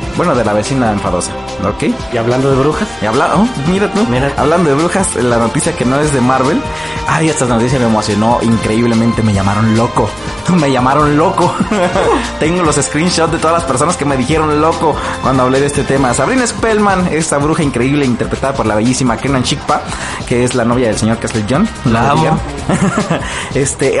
Bueno, de la vecina enfadosa, ¿ok? Y hablando de brujas, Y habla, oh, mira tú, Mira. hablando de brujas, la noticia que no es de Marvel. Ay, esta noticia me emocionó increíblemente, me llamaron loco. Me llamaron loco. Tengo los screenshots de todas las personas que me dijeron loco cuando hablé de este tema. Sabrina Spellman, esta bruja increíble interpretada por la bellísima Kenan Chikpa, que es la novia del señor Castle John. La amo. este,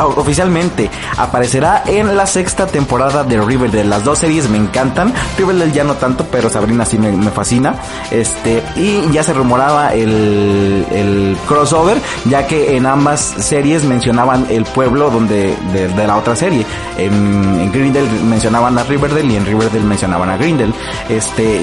oficialmente aparecerá en la sexta temporada de Riverdale. Las dos series me encantan. Riverdale ya no tanto, pero Sabrina sí me, fascina. Este, y ya se rumoraba el, el crossover, ya que en ambas series mencionaban el pueblo donde, de, la otra serie. En, en Greendale mencionaban a Riverdale y en Riverdale mencionaban a Greendale. Este,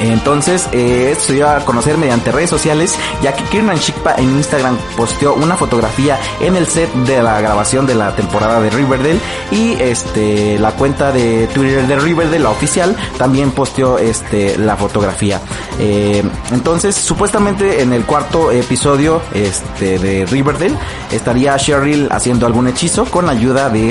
entonces, eh, esto se dio a conocer mediante redes sociales, ya que Kiernan Chikpa en Instagram posteó una fotografía en el set de la grabación de la temporada de Riverdale y este la cuenta de Twitter de Riverdale, la oficial, también posteó este la fotografía. Eh, entonces, supuestamente en el cuarto episodio este de Riverdale estaría Cheryl haciendo algún hechizo con la ayuda de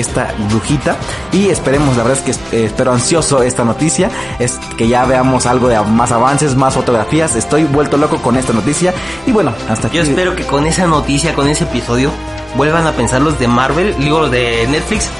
esta brujita y esperemos, la verdad es que eh, espero ansioso esta noticia, es que ya veamos algo de más avances, más fotografías, estoy vuelto loco con esta noticia y bueno, hasta aquí. Yo espero que con esa noticia, con ese episodio, vuelvan a pensar los de Marvel, digo los de Netflix,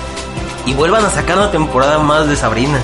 y vuelvan a sacar una temporada más de Sabrina.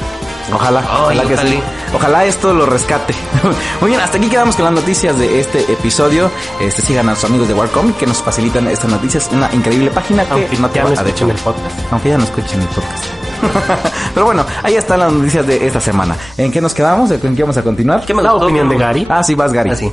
Ojalá, ojalá que sí. Ojalá esto lo rescate. Muy bien, hasta aquí quedamos con las noticias de este episodio. Este sigan a nuestros amigos de Warcomic que nos facilitan estas noticias, una increíble página que aunque no te ya no va a de hecho, escuchen el podcast. aunque ya no escuchen el podcast. Pero bueno, ahí están las noticias de esta semana. ¿En qué nos quedamos? ¿En qué vamos a continuar? ¿Qué me La gustó? opinión ¿Qué de Gary. Ah, sí, vas Gary. Así.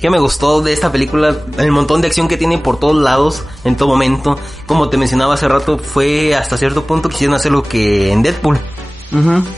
¿Qué me gustó de esta película? El montón de acción que tiene por todos lados, en todo momento. Como te mencionaba hace rato, fue hasta cierto punto quisieron hacer lo que en Deadpool.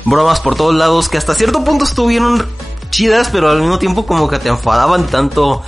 Bromas por todos lados que hasta cierto punto estuvieron chidas, pero al mismo tiempo como que te enfadaban tanto.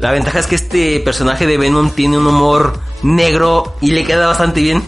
La ventaja es que este personaje de Venom tiene un humor negro y le queda bastante bien.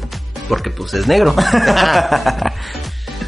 Porque pues es negro.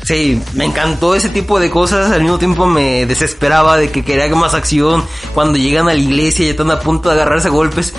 Sí, me encantó ese tipo de cosas. Al mismo tiempo me desesperaba de que quería más acción. Cuando llegan a la iglesia y están a punto de agarrarse a golpes.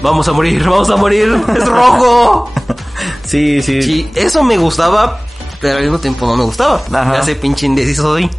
Vamos a morir, vamos a morir. Es rojo. Sí, sí. Sí, eso me gustaba, pero al mismo tiempo no me gustaba. Ajá. Ya sé, pinche indeciso soy.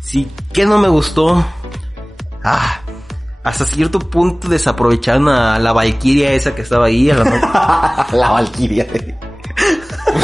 Sí, ¿qué no me gustó? Ah, hasta cierto punto desaprovecharon a la Valkyria esa que estaba ahí. A la... La Valkyria.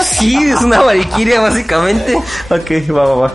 Sí, es una Valkyria básicamente. ok, va, va, va.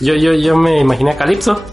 Yo, yo, yo me imaginé a Calypso.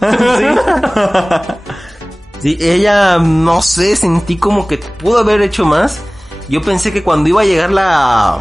Sí, ella, no sé, sentí como que pudo haber hecho más. Yo pensé que cuando iba a llegar la...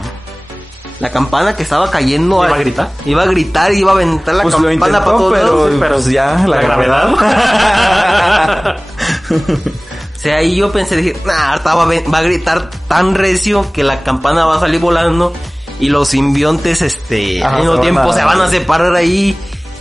La campana que estaba cayendo... ¿Iba a gritar? Iba a gritar, iba a aventar la Pues lo campana intentó, para todos pero, lados. pero pues ya, la, la gravedad. gravedad. O sea, ahí yo pensé, dije, nah, va a gritar tan recio que la campana va a salir volando y los simbiontes, este, al mismo tiempo a- se van a separar ahí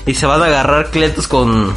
y se van a agarrar Cletus con...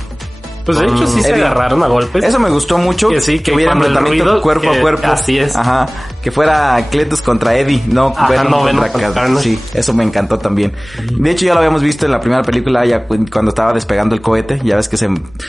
Pues de hecho sí se agarraron a golpes. Eso me gustó mucho. Que sí, que hubiera enfrentamiento cuerpo a cuerpo. así es. Ajá. Que fuera Cletus contra Eddie, no Ajá, Venom no Venom contra contra. Sí, eso me encantó también. De hecho, ya lo habíamos visto en la primera película, ya cu- cuando estaba despegando el cohete. Ya ves que se,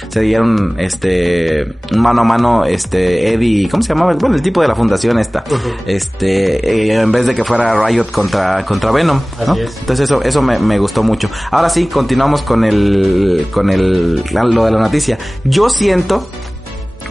se dieron, este, mano a mano, este, Eddie, ¿cómo se llamaba? Bueno, el tipo de la fundación esta. Este, eh, en vez de que fuera Riot contra, contra Venom. ¿no? Así es. Entonces eso, eso me, me gustó mucho. Ahora sí, continuamos con el, con el, lo de la noticia. Yo siento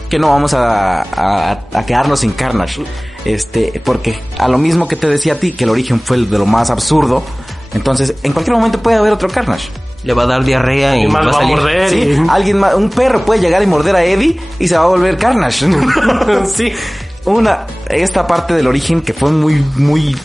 que no vamos a, a, a quedarnos sin Carnage. Este, porque a lo mismo que te decía a ti, que el origen fue el de lo más absurdo. Entonces, en cualquier momento puede haber otro Carnage. Le va a dar diarrea y, y más va a va a salir. morder. Sí, y- alguien más, un perro puede llegar y morder a Eddie y se va a volver Carnage. sí. Una, esta parte del origen que fue muy, muy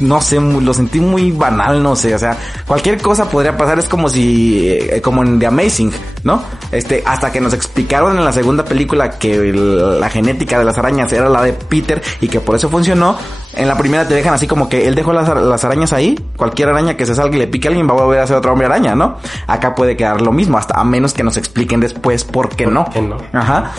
no sé, lo sentí muy banal, no sé, o sea, cualquier cosa podría pasar, es como si, eh, como en The Amazing, ¿no? Este, hasta que nos explicaron en la segunda película que el- la genética de las arañas era la de Peter y que por eso funcionó, en la primera te dejan así como que él dejó las, las arañas ahí, cualquier araña que se salga y le pique a alguien va a volver a ser otro hombre araña, ¿no? Acá puede quedar lo mismo, hasta a menos que nos expliquen después por qué no. qué no? Ajá.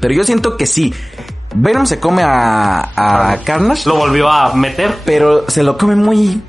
Pero yo siento que sí. Venom se come a, a Carnage, Lo volvió a meter. pero se lo come muy...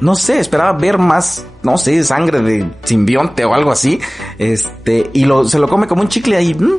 No sé, esperaba ver más, no sé, sangre de simbionte o algo así. Este, y lo, se lo come como un chicle ahí. mm,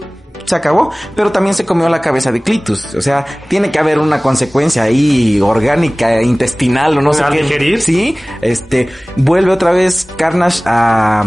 se acabó, pero también se comió la cabeza de Clitus. O sea, tiene que haber una consecuencia ahí orgánica, intestinal o no sé ¿Al qué. digerir? Sí, este, vuelve otra vez Carnage a,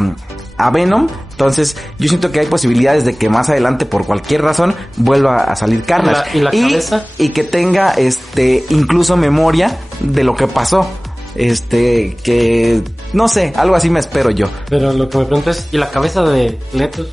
a Venom. Entonces, yo siento que hay posibilidades de que más adelante, por cualquier razón, vuelva a salir Carnage. ¿Y la- y la cabeza? y que tenga, este, incluso memoria de lo que pasó. Este, que, no sé, algo así me espero yo. Pero lo que me pregunto es, ¿y la cabeza de Letus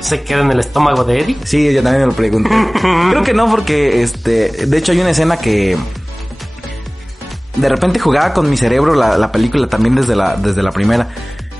se queda en el estómago de Eddie? Sí, yo también me lo pregunté. Creo que no, porque este, de hecho hay una escena que de repente jugaba con mi cerebro la, la película también desde la, desde la primera.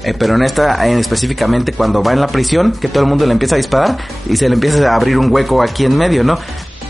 Eh, pero en esta, en específicamente cuando va en la prisión, que todo el mundo le empieza a disparar y se le empieza a abrir un hueco aquí en medio, ¿no?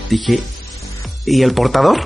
Dije, ¿y el portador?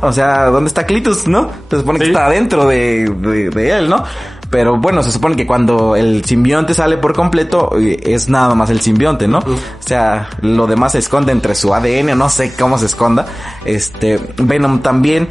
O sea, ¿dónde está Clitus, no? Se supone que Sí. está adentro de, de, de él, ¿no? Pero bueno, se supone que cuando el simbionte sale por completo, eh, es nada más el simbionte, ¿no? O sea, lo demás se esconde entre su ADN, no sé cómo se esconda. Este, Venom también.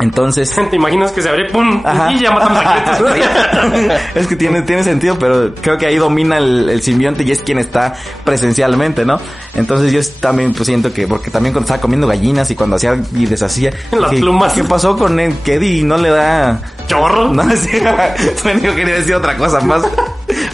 Entonces, ¿Te imaginas que se abre ¡pum! Ajá. y ya matamos a es que tiene, tiene sentido, pero creo que ahí domina el, el simbionte y es quien está presencialmente, ¿no? Entonces yo también pues siento que, porque también cuando estaba comiendo gallinas y cuando hacía y deshacía, Las plumas. ¿qué pasó con él? Que Eddie no le da... ¿Chorro? No, bueno, yo quería decir otra cosa más,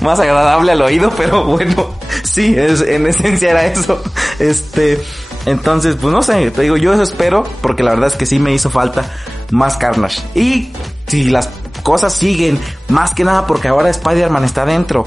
más agradable al oído, pero bueno, sí, es, en esencia era eso. Este, entonces, pues no sé, te digo, yo eso espero, porque la verdad es que sí me hizo falta más Carnage. Y si las cosas siguen, más que nada porque ahora Spider-Man está dentro.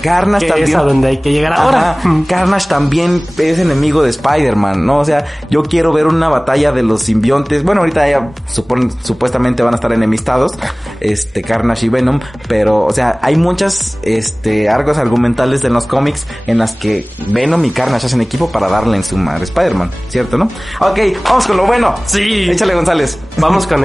Que Carnage es también. a donde hay que llegar ahora. Ajá, Carnage también es enemigo de Spider-Man, ¿no? O sea, yo quiero ver una batalla de los simbiontes. Bueno, ahorita ya supon- supuestamente van a estar enemistados, este, Carnage y Venom, pero, o sea, hay muchas, este, arcos argumentales en los cómics en las que Venom y Carnage hacen equipo para darle en su madre a Spider-Man, ¿cierto, no? Ok, vamos con lo bueno. Sí. Échale González. Vamos con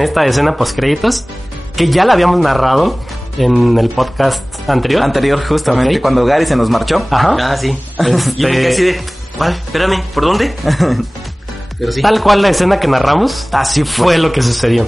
esta escena post créditos que ya la habíamos narrado en el podcast anterior. Anterior, justamente, cuando Gary se nos marchó. Ajá. Ah, sí. Este- Yo me quedé así de, ¿cuál? Espérame, ¿por dónde? Pero sí. Tal cual la escena que narramos Así fue. fue lo que sucedió.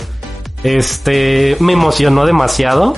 Este, me emocionó demasiado.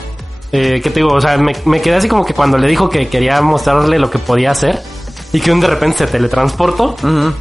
Eh, ¿Qué te digo? O sea, me, me quedé así como que cuando le dijo que quería mostrarle lo que podía hacer y que un de repente se teletransportó, Ujú.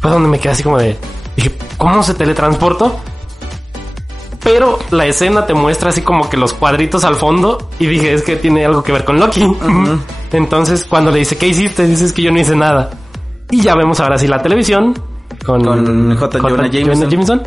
fue donde me quedé así como de, dije, ¿cómo se teletransportó? Pero la escena te muestra así como que los cuadritos al fondo y dije, es que tiene algo que ver con Loki. Entonces, cuando le dice, ¿qué hiciste? Dices que yo no hice nada. Y ya vemos ahora sí la televisión con, Con J. Jonah Jameson.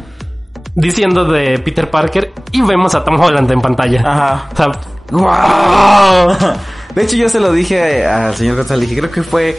diciendo de Peter Parker y vemos a Tom Holland en pantalla. Ajá. O sea, ¡Wow! De hecho, yo se lo dije al señor González. Dije, creo que fue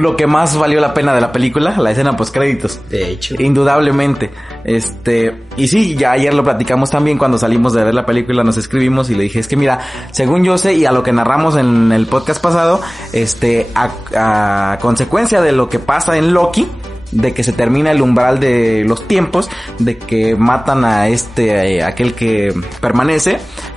lo que más valió la pena de la película, la escena post créditos. De hecho. Indudablemente. Este, y sí, ya ayer lo platicamos también cuando salimos de ver la película, nos escribimos y le dije, es que mira, según yo sé y a lo que narramos en el podcast pasado, este, a, a consecuencia de lo que pasa en Loki, de que se termina el umbral de los tiempos, de que matan a este, eh, aquel que permanece,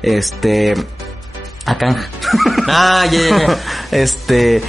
este, a Kang. Ah, ya. este,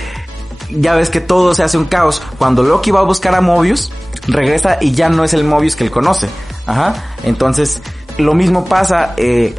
ya ves que todo se hace un caos. Cuando Loki va a buscar a Mobius, regresa y ya no es el Mobius que él conoce. Ajá. Entonces, lo mismo pasa, eh,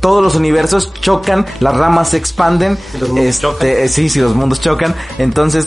todos los universos chocan, las ramas se expanden. Los mundos este, chocan. eh, sí, sí, los mundos chocan. Entonces,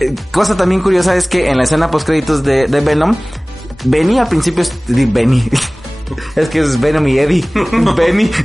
eh, cosa también curiosa es que en la escena post créditos de, de Venom, Benny al principio es, Benny. Es que es Venom y Eddie. Benny.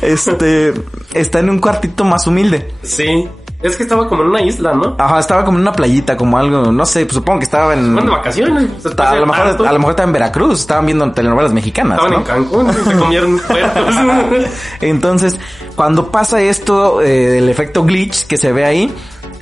este está en un cuartito más humilde. sí. Es que estaba como en una isla, ¿no? Ajá, estaba como en una playita, como algo, no sé, pues supongo que estaba en. Estaban de vacaciones. a, lo mejor, a lo mejor estaba en Veracruz, estaban viendo telenovelas mexicanas. Estaban ¿no? en Cancún y se comieron puertos. Entonces, cuando pasa esto, eh, el efecto glitch que se ve ahí,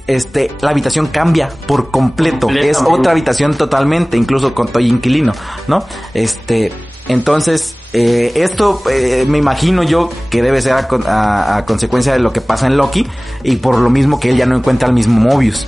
este, la habitación cambia por completo. Es otra habitación totalmente, incluso con todo inquilino, ¿no? Este, entonces, eh, esto eh, me imagino yo que debe ser a, con- a- a consecuencia de lo que pasa en Loki y por lo mismo que él ya no encuentra al mismo Mobius.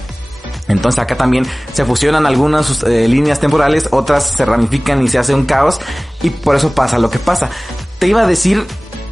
Entonces acá también se fusionan algunas eh, líneas temporales, otras se ramifican y se hace un caos y por eso pasa lo que pasa. Te iba a decir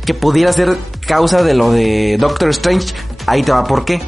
que pudiera ser causa de lo de Doctor Strange, ahí te va por qué.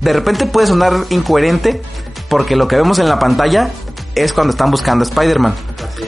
De repente puede sonar incoherente porque lo que vemos en la pantalla es cuando están buscando a Spider-Man.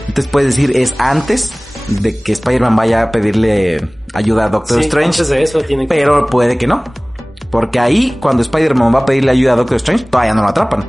Entonces puedes decir es antes de que Spider-Man vaya a pedirle ayuda a Doctor Sí, Strange. antes de eso tiene que... Pero puede que no. Porque ahí, cuando Spider-Man va a pedirle ayuda a Doctor Strange, todavía no lo atrapan.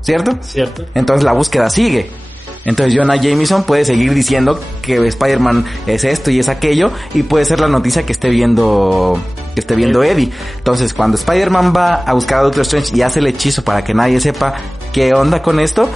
¿Cierto? Cierto. Entonces la búsqueda sigue. Entonces Jonah Jameson puede seguir diciendo que Spider-Man es esto y es aquello y puede ser la noticia que esté viendo que esté viendo Eddie. Entonces cuando Spider-Man va a buscar a Doctor Strange y hace el hechizo para que nadie sepa qué onda con esto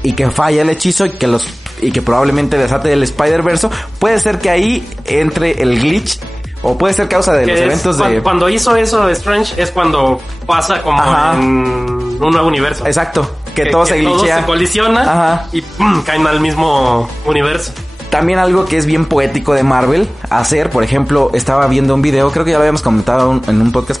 y que falla el hechizo y que los y que probablemente desate el Spider-Verse, puede ser que ahí entre el glitch o puede ser causa de Que los eventos de Cuando hizo eso Strange es cuando pasa como Ajá. en un nuevo universo. Exacto, que, todo se glitchea. se colisiona Ajá. y ¡pum! caen al mismo universo. También algo que es bien poético de Marvel hacer, por ejemplo, estaba viendo un video, creo que ya lo habíamos comentado un- en un podcast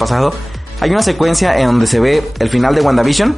pasado. Hay una secuencia en donde se ve el final de WandaVision,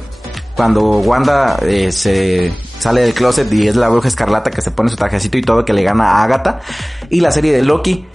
cuando Wanda eh, se sale del closet y es la bruja escarlata que se pone su trajecito y todo que le gana a Agatha, y la serie de Loki,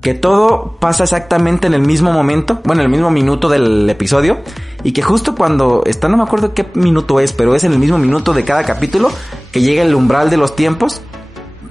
que todo pasa exactamente en el mismo momento, bueno, en el mismo minuto del episodio, y que justo cuando está, no me acuerdo qué minuto es, pero es en el mismo minuto de cada capítulo, que llega el umbral de los tiempos,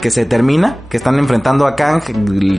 que se termina, que están enfrentando a Kang,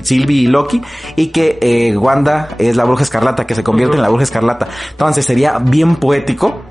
Sylvie y Loki, y que eh, Wanda es la bruja escarlata, que se convierte en la bruja escarlata. Entonces sería bien poético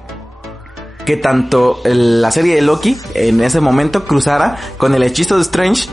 que tanto el- la serie de Loki en ese momento cruzara con el hechizo de Strange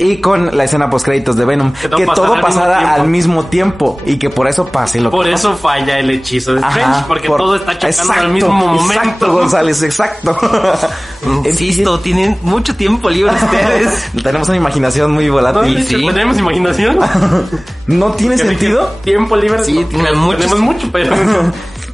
y con la escena post créditos de Venom, Que que todo pasara al mismo tiempo. al mismo tiempo y que por eso pase lo Por que eso falla el hechizo de Ajá, Strange, porque por- todo está chocando Exacto, al mismo momento. Exacto, González, exacto. Insisto, tienen mucho tiempo libre ustedes. Tenemos una imaginación muy volátil. Sí. ¿Tenemos imaginación? ¿No tiene sentido? Tiempo libre. Sí, no, tiene mucho- Tenemos mucho, pero...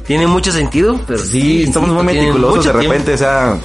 Tiene mucho sentido, pero Sí, somos muy tienen meticulosos de tiempo. repente, o sea,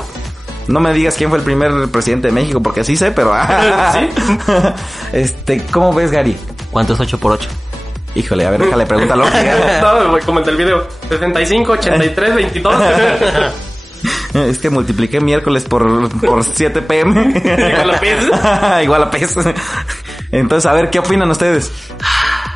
no me digas quién fue el primer presidente de México, porque sí sé, pero... Este, ¿cómo ves, Gary? ¿Cuánto es 8 por 8? Híjole, a ver, déjale, pregúntalo. no, me comenté el video. 75, 83, 22. es que multipliqué miércoles por, por 7 pm. Igual a pez. Igual a pez. Entonces, a ver, ¿qué opinan ustedes?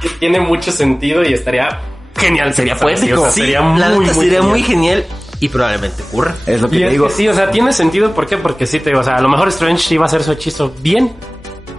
Que tiene mucho sentido y estaría genial. Sería poético. O sea, Sí, sería la muy, neta muy sería genial. muy genial y probablemente ocurra. Es lo que Y te es digo. que sí, o sea, tiene sentido. ¿Por qué? Porque sí te digo, o sea, a lo mejor Strange iba a hacer su hechizo bien.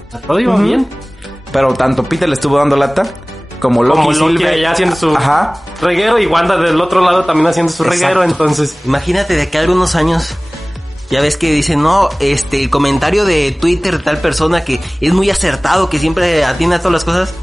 O sea, todo iba bien. Pero tanto Peter le estuvo dando lata, como Loki, Como Loki Silver- allá haciendo su Ajá. reguero y Wanda del otro lado también haciendo su reguero. Entonces, Imagínate de a algunos años. Ya ves que dicen, no, este, el comentario de Twitter de tal persona que es muy acertado, que siempre atiende a todas las cosas.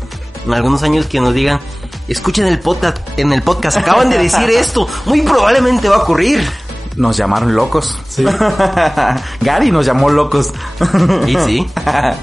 En algunos años que nos digan, escuchen el podcast, en el podcast, acaban de decir esto, muy probablemente va a ocurrir. Nos llamaron locos. Gary nos llamó locos. Y sí. a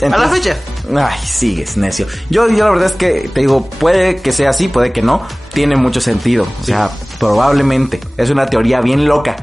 la fecha. Ay, sigues, necio. Yo, yo la verdad es que te digo, puede que sea así, puede que no. Tiene mucho sentido. O sea, probablemente. Es una teoría bien loca.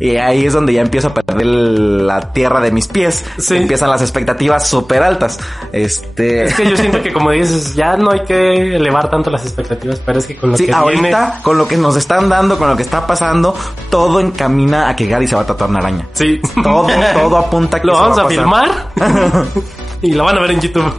Y ahí es donde ya empiezo a perder la tierra de mis pies. Sí. Empiezan las expectativas súper altas. Este. es que yo siento que como dices, ya no hay que elevar tanto las expectativas, pero es que con lo Sí, que ahorita, viene... con lo que nos están dando, con lo que está pasando, todo encamina a que Gary se va a tatuar una araña. Sí. Todo, todo apunta a que Lo vamos va a pasar. filmar y lo van a ver en YouTube.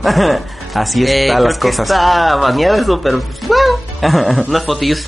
Así Eh, están las cosas. Está baneado eso, pero pues, bueno. Unas fotillos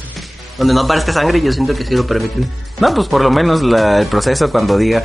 donde no aparezca sangre, yo siento que sí lo permiten. No, pues por lo menos la- el proceso cuando diga,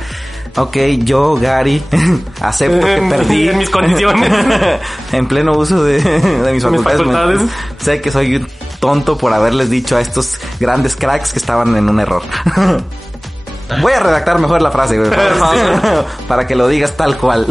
ok, yo, Gary, acepto que perdí. En mis condiciones. en pleno uso de, de mis Mis facultades. Sé que soy un tonto por haberles dicho a estos grandes cracks que estaban en un error. Voy a redactar mejor la frase, güey, para, para que lo digas tal cual.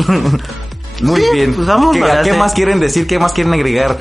Muy bien. pues vamos, ¿Qué, adelante. ¿Qué más quieren decir? ¿Qué más quieren agregar?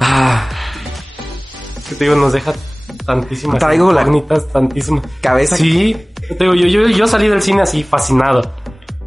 Ah, que te digo, nos deja tantísimas Traigo la- incógnitas, tantísimas. cabeza Sí, te digo, yo, yo, yo salí del cine así fascinado.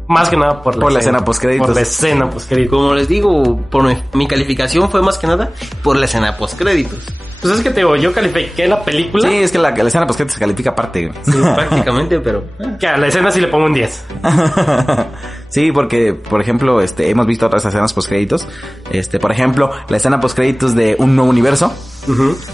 Más que nada por la, Por la escena postcréditos. Por la escena postcréditos. Como les digo, por mi, mi calificación fue más que nada por la escena post créditos. Pues es que te digo, yo califiqué la película. Sí, es que la, la escena post se califica aparte. Sí, prácticamente, pero... Que a la escena sí le pongo un 10. sí, porque, por ejemplo, este, hemos visto otras escenas post créditos. Este, por ejemplo, la escena post créditos de Un Nuevo Universo.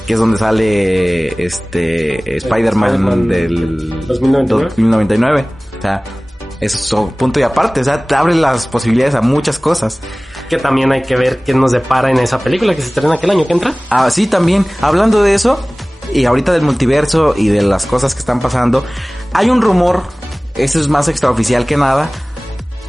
Que es donde sale este Spider-Man Spider-Man del 2099. 2099. O sea, eso es punto y aparte. O sea, te abre las posibilidades a muchas cosas. Que también hay que ver qué nos depara en esa película que se estrena aquel año que entra. Ah, sí, también, hablando de eso, y ahorita del multiverso y de las cosas que están pasando, hay un rumor, eso es más extraoficial que nada,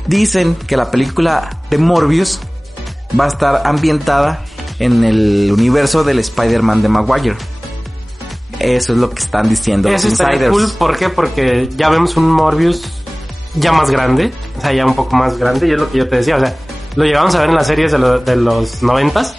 dicen que la película de Morbius va a estar ambientada en el universo del Spider-Man de Maguire. Eso es lo que están diciendo Eso los insiders. cool. ¿Por qué? Porque ya vemos un Morbius ya más grande. O sea, ya un poco más grande. Y es lo que yo te decía. O sea, lo llegamos a ver en las series de, lo- de los noventas.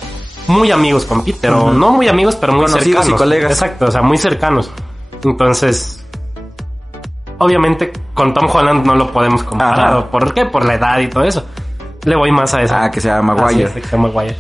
Muy amigos con Peter. O no muy amigos, pero muy Conocidos y cercanos. colegas. Exacto. O sea, muy cercanos. Entonces... Obviamente con Tom Holland no lo podemos comparar. Ajá. ¿O ¿Por qué? Por la edad y todo eso. Le voy más a eso. Ah, que sea Así Maguire. es, de que sea Maguire.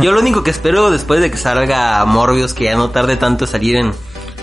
Yo lo único que espero después de que salga Morbius, que ya no tarde tanto en salir en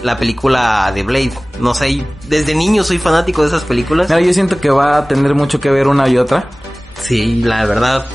la película de Blade. No sé, desde niño soy fanático de esas películas. Mira, yo siento que va a tener mucho que ver una y otra. Sí, la verdad.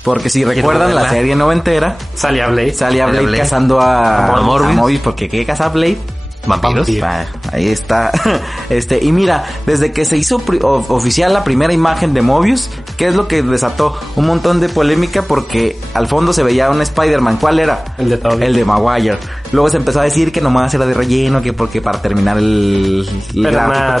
Porque si recuerdan la serie noventera, Salía Blade. salía Blade Blade. cazando a, A Morbius. a Morbius. Porque ¿qué caza Blade? Vampiros. Vampiro. Ah, ahí está. Este, y mira, desde que se hizo oficial la primera imagen de Mobius, ¿qué es lo que desató? Un montón de polémica porque al fondo se veía un Spider-Man. ¿Cuál era? El de Tobey. El de Maguire. Luego se empezó a decir que nomás era de relleno, que porque para terminar el, el Pero gráfico. nada,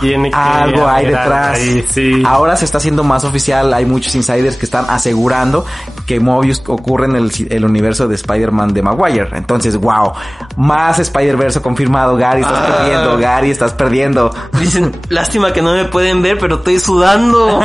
tiene que algo hay detrás. ahí, sí. Ahora se está haciendo más oficial. Hay muchos insiders que están asegurando que Mobius ocurre en el, el universo de Spider-Man de Maguire. Entonces, wow, más Spider-Verse confirmado. Gary, estás Ah. perdiendo. Gary, estás perdiendo. Dicen, lástima que no me pueden ver, pero estoy sudando.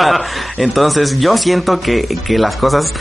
Entonces, yo siento que, que las cosas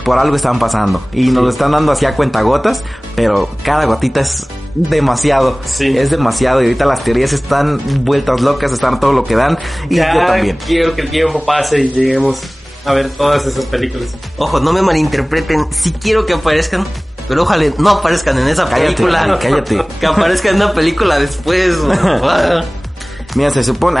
por algo están pasando y nos lo están dando así a cuentagotas, pero cada gotita es demasiado. Sí. Es demasiado y ahorita las teorías están vueltas locas, están todo lo que dan y Ya yo también. quiero que el tiempo pase y lleguemos a ver todas esas películas. Ojo, no me malinterpreten. Si quiero que aparezcan, pero ojalá no aparezcan en esa Cállate, película. cállate. Que aparezcan en una película después. Mira, se supone,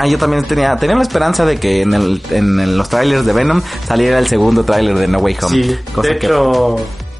ah, yo también tenía, tenía la esperanza de que en, el, en el- los trailers de Venom saliera el segundo tráiler de No Way Home. Sí, cosa de que hecho,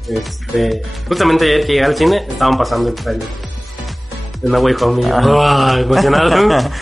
este, justamente ayer que llegué al cine, estaban pasando el trailer de No Way Home y yo, ¡ah! emocionado.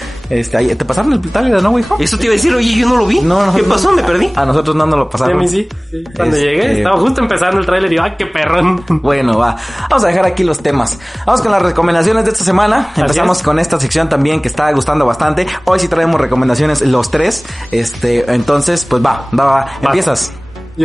este, ahí- ¿te pasaron el tráiler de No Way Home? Eso te iba a decir, oye, yo no lo vi. No, no, ¿Qué no. pasó? ¿Me perdí? A nosotros no nos lo a pasaron. mí sí, sí. Cuando Este- llegué, estaba justo empezando el trailer y yo, ¡ay, qué perrón! Bueno, va. Vamos a dejar aquí los temas. Vamos con las recomendaciones de esta semana. Empezamos es. con esta sección también que está gustando bastante. Hoy sí traemos recomendaciones los tres. Este, entonces, pues va, va, va. Empiezas.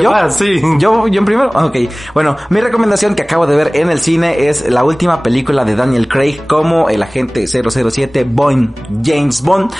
Yo, ah, sí. ¿Yo, yo en primero? Ok. Bueno, mi recomendación que acabo de ver en el cine es la última película de Daniel Craig como el agente 007 Bond, James Bond.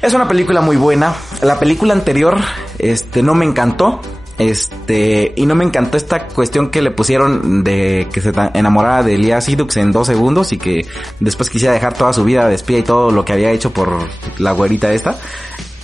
Es una película muy buena. La película anterior, este, no me encantó. Este, y no me encantó esta cuestión que le pusieron de que se enamorara de Elias Sidux en dos segundos y que después quisiera dejar toda su vida de espía y todo lo que había hecho por la güerita esta.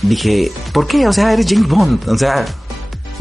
Dije, ¿por qué? O sea, eres James Bond. O sea,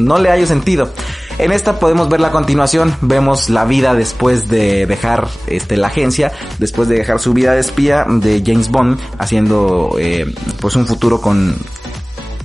no le hallo sentido. En esta podemos ver la continuación, vemos la vida después de dejar este, la agencia, después de dejar su vida de espía de James Bond, haciendo eh, pues un futuro con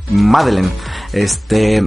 Madeleine. Este,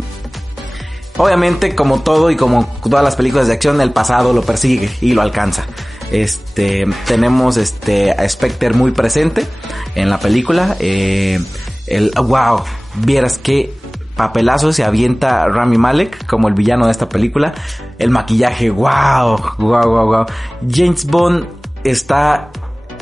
obviamente como todo y como todas las películas de acción, el pasado lo persigue y lo alcanza. Este, tenemos este a Spectre muy presente en la película. Eh, el wow, vieras que papelazo se avienta Rami Malek como el villano de esta película. El maquillaje, wow, wow, wow, wow. James Bond está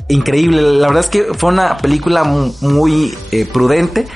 increíble. La verdad es que fue una película mu- muy eh, prudente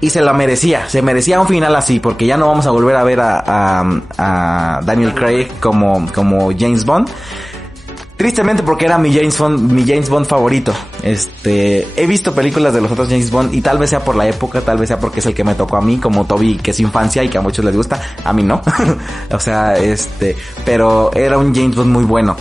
y se la merecía. Se merecía un final así porque ya no vamos a volver a ver a, a- a Daniel Craig como, como James Bond. Tristemente porque era mi James Bond, mi James Bond favorito. Este, he visto películas de los otros James Bond y tal vez sea por la época, tal vez sea porque es el que me tocó a mí, como Toby, que es infancia y que a muchos les gusta, a mí no. o sea, este, pero era un James Bond muy bueno.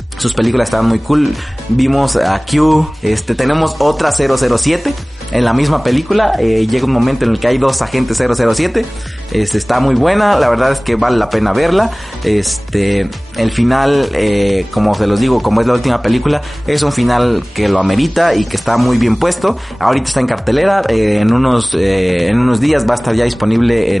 Sus películas estaban muy cool. Vimos a Q, este, tenemos otra 007 en la misma película. Eh, llega un momento en el que hay dos agentes 007. Este, está muy buena, la verdad es que vale la pena verla. Este, el final, eh, como se los digo, como es la última película, es un final que lo amerita y que está muy bien puesto. Ahorita está en cartelera, eh, en unos eh, en unos días va a estar ya disponible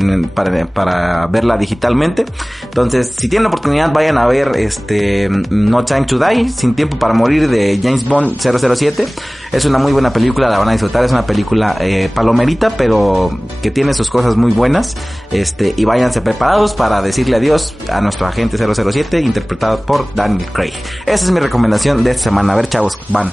para, para verla digitalmente. Entonces, si tienen la oportunidad, vayan a ver este No Time to Die, Sin Tiempo para Morir de James Bond 007. Es una muy buena película, la van a disfrutar. Una película eh, palomerita, pero que tiene sus cosas muy buenas. Este, y váyanse preparados para decirle adiós a nuestro agente 007, interpretado por Daniel Craig. Esa es mi recomendación de esta semana. A ver, chavos, van.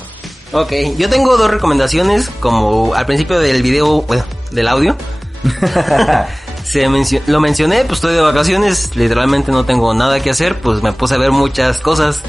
Ok, yo tengo dos recomendaciones, como al principio del video, bueno, del audio. Se mencio- lo mencioné, pues estoy de vacaciones, literalmente no tengo nada que hacer, pues me puse a ver muchas cosas.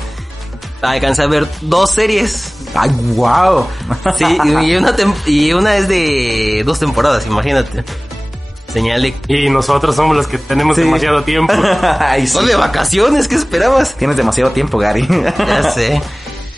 Alcancé a ver dos series. ¡Ay, wow! Sí, y una, y una es de dos temporadas, imagínate. Señal de... Y nosotros somos los que tenemos Sí. demasiado tiempo. Ay, sí. Son de vacaciones, ¿qué esperabas? Tienes demasiado tiempo, Gary. Ya sé.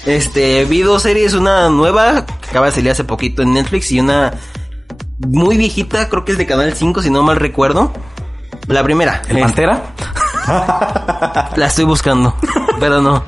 Este, vi dos series, una nueva que acaba de salir hace poquito en Netflix y una muy viejita, creo que es de Canal 5 si no mal recuerdo. La primera. ¿El eh, Pantera? la estoy buscando, pero no.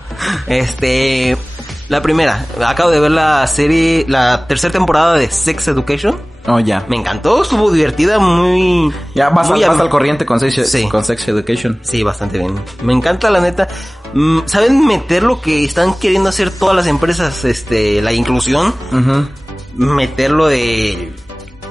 Este, la primera. Acabo de ver la serie, la tercera temporada de Sex Education. Oh, ya. Me encantó, estuvo divertida, muy... Ya vas, muy al, vas am- al corriente con Sex, Sí. con sex Education. Sí, bastante bien. Me encanta la neta. Mm, ¿Saben meter lo que están queriendo hacer todas las empresas? Este, la inclusión. Ujú. Meterlo de...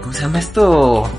¿Cómo se llama esto?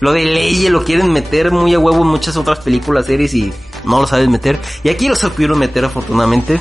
Lo de ley lo quieren meter muy a huevo en muchas otras películas, series y no lo saben meter. Y aquí lo supieron meter afortunadamente.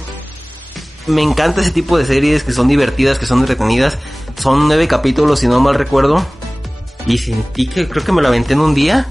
Me encanta ese tipo de series que son divertidas, que son entretenidas. Son nueve capítulos, si no mal recuerdo. Y sentí que creo que me lo aventé en un día.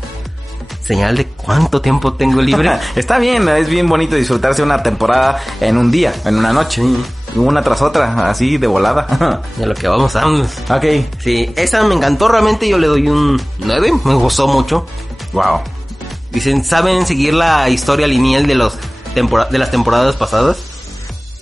Señal de cuánto tiempo tengo libre. Está bien, es bien bonito disfrutarse una temporada en un día, en una noche. Una tras otra, así de volada. De lo que vamos a... ok. Sí, esa me encantó realmente, yo le doy un 9, me gustó mucho. Wow. Dicen, ¿saben seguir la historia lineal de los tempora- de las temporadas pasadas?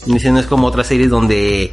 Dicen, es como otras series donde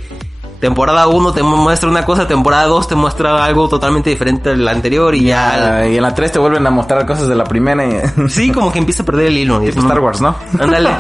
temporada 1 te muestra una cosa, temporada 2 te muestra algo totalmente diferente al anterior y ya... Y en la 3 te vuelven a mostrar cosas de la primera. Y... Sí, como que empieza a perder el hilo. tipo es, Star. Wars, ¿no? Ándale.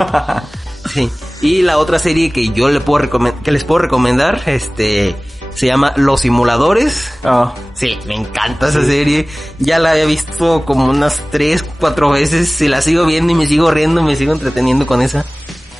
Sí. Y la otra serie que yo le puedo que les puedo recomendar, este, se llama Los Simuladores. Oh, Sí, me encanta esa serie. Ya la he visto como unas 3, 4 veces. Y la sigo viendo y me sigo riendo, me sigo entreteniendo con esa.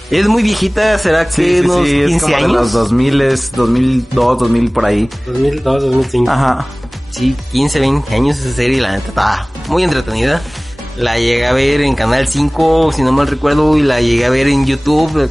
Es muy viejita, será que sí, sí, unos sí, es 15 como de años. los 2000, 2002, 2000 por ahí. 2002, 2005. Ajá. Sí, 15, 20 años esa serie, la neta está muy entretenida. La llegué a ver en Canal 5, si no mal recuerdo, y la llegué a ver en YouTube.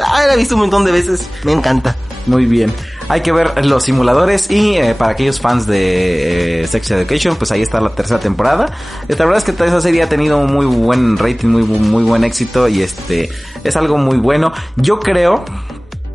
Ah, la he visto un montón de veces, me encanta. Muy bien. Hay que ver los simuladores y eh, para aquellos fans de eh, Sex Education, pues ahí está la tercera temporada. La verdad es que esa serie ha tenido un muy buen rating, muy, muy buen éxito y este es algo muy bueno. Yo creo,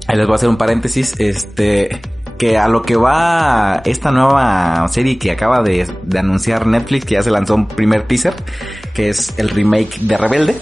ahí les voy a hacer un paréntesis, este que a lo que va esta nueva serie que acaba de, de anunciar Netflix, que ya se lanzó un primer teaser, que es el remake de Rebelde.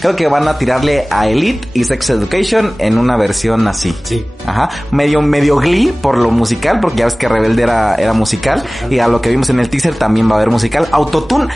Creo que van a tirarle a Elite y Sex Education en una versión así. Sí. Ajá, medio, medio glee por lo musical, porque ya ves que Rebelde era, era musical, y a lo que vimos en el teaser también va a haber musical. Autotune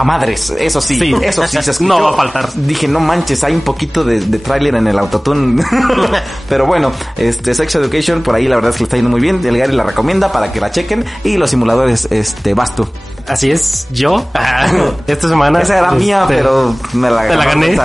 a madres, eso sí, Sí. eso sí se escuchó. No va a faltar. Dije, no manches, hay un poquito de, de tráiler en el autotune. Pero bueno, este Sex Education, por ahí la verdad es que le está yendo muy bien. El Gary la recomienda para que la chequen. Y los simuladores, este, vas tú. Así es, yo. Esta semana. Esa era mía, este, pero me la, la gané.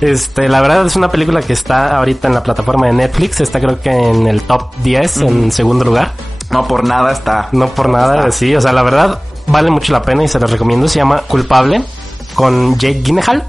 Este, la verdad es una película que está ahorita en la plataforma de Netflix. Está creo que en el top 10, en segundo lugar. no por nada está. No por nada, Está. sí. O sea, la verdad vale mucho la pena y se los recomiendo. Se llama Culpable con Jake Gyllenhaal.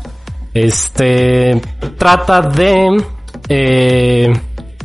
Este trata de eh,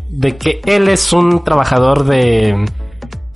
de que él es un trabajador de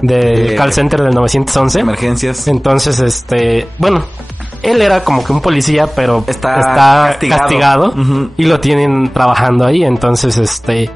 del De- call center del 911. Emergencias. Entonces, este, bueno, él era como que un policía, pero Está está, castigado. y lo tienen trabajando ahí. Entonces, este,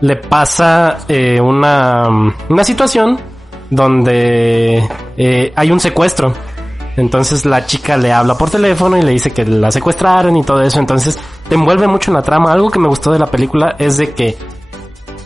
le pasa eh, una, una situación donde eh, hay un secuestro. Entonces la chica le habla por teléfono y le dice que la secuestraron y todo eso. Entonces te envuelve mucho en la trama. Algo que me gustó de la película es de que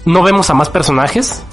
no vemos a más personajes.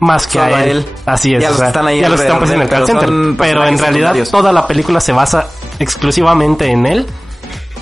más que Solo a él. él. Así es. Ya o los están ahí ya los están en el call pero center. son Pero en realidad toda la película se basa exclusivamente en él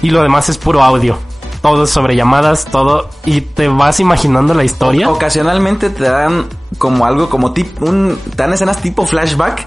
y lo demás es puro audio. Todo es sobre llamadas, todo y te vas imaginando la historia. Ocasionalmente te dan como algo como tip, un, te dan escenas tipo flashback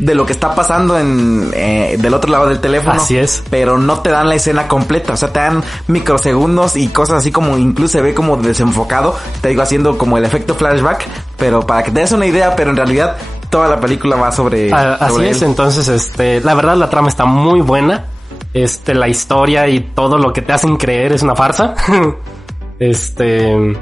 de lo que está pasando en eh, del otro lado del teléfono. Así es. Pero no te dan la escena completa, o sea, te dan microsegundos y cosas así como incluso se ve como desenfocado, te digo haciendo como el efecto flashback, pero para que te des una idea, pero en realidad toda la película va sobre, Ah, Así es, entonces, este, la verdad la trama está muy buena. Este, la historia y todo lo que te hacen creer es una farsa. este,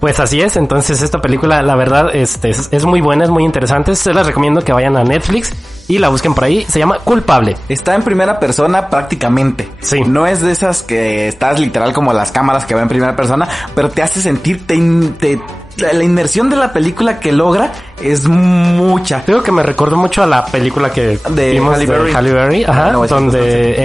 pues así es. Entonces, esta película, la verdad, este, es, es muy buena, es muy interesante. Se las recomiendo que vayan a Netflix y la busquen por ahí. Se llama Culpable. Está en primera persona prácticamente. Sí. No es de esas que estás literal como las cámaras que va en primera persona, pero te hace sentir, te, te- la inmersión de la película que logra es mucha. Creo que me recordó mucho a la película que De vimos Halle de Berry. Halle Berry, ajá, Ah, no, donde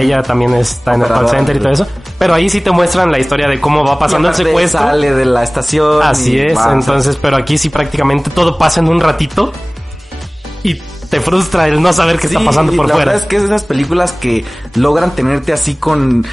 ella también está en el call center y todo eso. Pero ahí sí te muestran la historia de cómo va pasando el secuestro. Sale de la estación. Así es, va, entonces, pero aquí sí prácticamente todo pasa en un ratito y te frustra el no saber qué sí, está pasando por la fuera. verdad es que es de esas películas que logran tenerte así con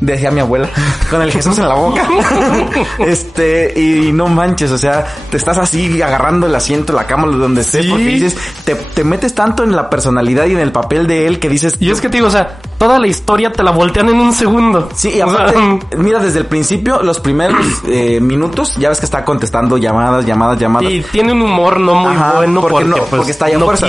decía mi abuela, con el Jesús en la boca. este, y no manches, o sea, te estás así agarrando el asiento, la cama, donde estés, Sí. porque dices, te, te metes tanto en la personalidad y en el papel de él que dices, Y es que te digo, o sea, toda la historia te la voltean en un segundo. Sí, y O sea, aparte, mira, desde el principio, los primeros eh, minutos, ya ves que está contestando llamadas, llamadas, llamadas. y tiene un humor no muy Ajá, bueno porque, no, pues, porque está ahí a no fuerzas.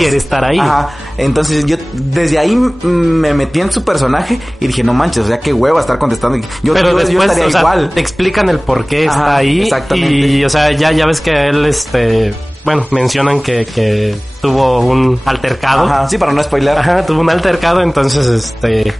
quiere estar ahí. Ajá. Entonces yo desde ahí me metí en su personaje y dije, no manches, o sea, qué hueva estar contestando. Yo, Pero yo- yo después, estaría o sea, igual. te explican el por qué Ajá, está ahí. exactamente. Y, o sea, ya, ya ves que él, este, bueno, mencionan que, que tuvo un altercado. Ajá, sí, para no spoiler. Ajá, tuvo un altercado, entonces, este,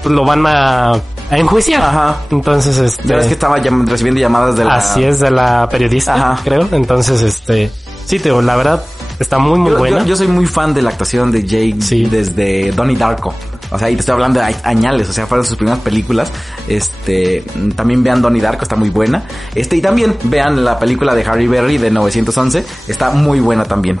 lo van a, a enjuiciar. Ajá. Entonces, este, Ya ves que estaba llam- recibiendo llamadas de la... así es de la periodista, Ajá. creo. Entonces, este, sí, te digo, la verdad, está muy, muy Yo, buena. yo- yo soy muy fan de la actuación de Jake Sí. desde Donnie Darko. O sea, y te estoy hablando de añales, o sea, fueron sus primeras películas. Este, también vean Donnie Darko, está muy buena. Este, y también vean la película de Harry Berry de 911, está muy buena también.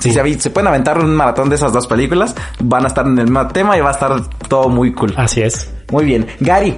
Si se, se pueden aventar un maratón de esas dos películas, van a estar en el mismo tema y va a estar todo muy cool. Así es. Muy bien. Gary,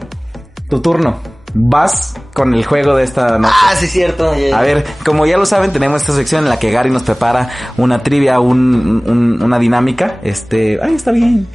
tu turno. Vas con el juego de esta noche. Ah, sí, es cierto. A ver, como ya lo saben, tenemos esta sección en la que Gary nos prepara una trivia, un, un- una dinámica. Este, ay, está bien.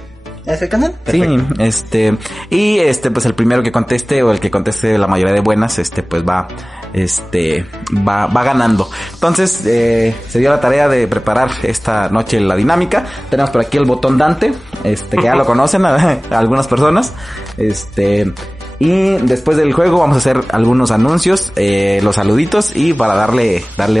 ¿Ya es el canal? Sí, este, y este, pues el primero que conteste o el que conteste la mayoría de buenas, este, pues va, este, va, va ganando. Entonces, eh, se dio la tarea de preparar esta noche la dinámica. Tenemos por aquí el botón Dante, este, que ya lo conocen a, algunas personas, este, y después del juego vamos a hacer algunos anuncios, eh, los saluditos y para darle, darle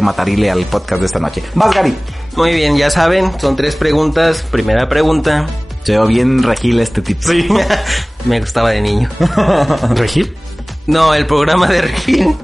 matarile al podcast de esta noche. Vas, Gary. Muy bien, ya saben, son tres preguntas. Primera pregunta. Se veo bien regil este tipo. Sí. Me gustaba de niño. ¿Regil? No, el programa de Regil.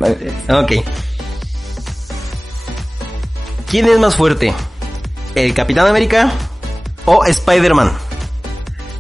Ok. ¿Quién es más fuerte? ¿El Capitán América o Spider-Man?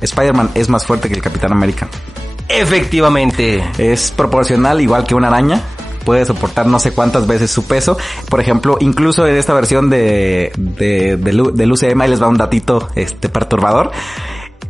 Spider-Man es más fuerte que el Capitán América. Efectivamente. Es proporcional igual que una araña. Puede soportar no sé cuántas veces su peso. Por ejemplo, incluso en esta versión de, de, del U- del UCM, les va un datito este, perturbador.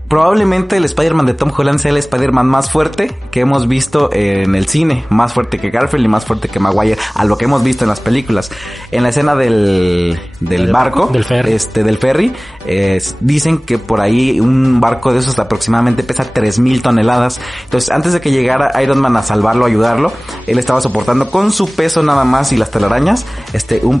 Probablemente el Spider-Man de Tom Holland sea el Spider-Man más fuerte que hemos visto en el cine. Más fuerte que Garfield y más fuerte que Maguire. A lo que hemos visto en las películas. En la escena del, del barco. Del ferry. Este, del ferry. eh, dicen que por ahí un barco de esos aproximadamente pesa 3000 toneladas. Entonces, antes de que llegara Iron Man a salvarlo, a ayudarlo, él estaba soportando con su peso nada más y las telarañas, este, un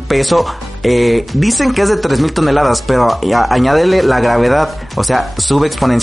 peso, eh, dicen que es de 3000 toneladas, pero añádele la gravedad, o sea, sube exponencialmente.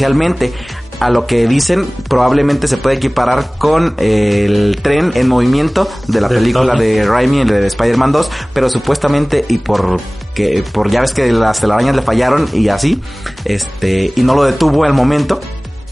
A lo que dicen, probablemente se puede equiparar con eh, el tren en movimiento de la película de Raimi, el de Spider-Man 2, pero supuestamente y por que por ya ves que las telarañas le fallaron y así, este y no lo detuvo al momento.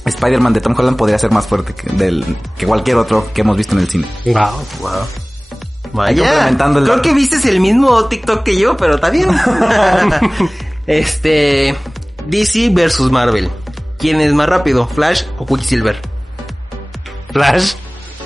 Spider-Man de Tom Holland podría ser más fuerte que, del, que cualquier otro que hemos visto en el cine. Wow. Vaya. complementando el Creo que viste el mismo TikTok que yo, pero está bien. este. DC versus Marvel. ¿Quién es más rápido? ¿Flash o Quicksilver? Flash.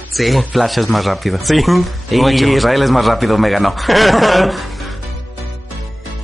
Sí. Flash es más rápido. Sí. Y Mucho. Israel es más rápido, me ganó.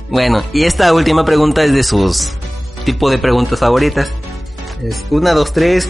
Bueno, y esta última pregunta es de sus tipo de preguntas favoritas. Es una, dos, tres,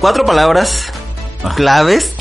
cuatro palabras claves.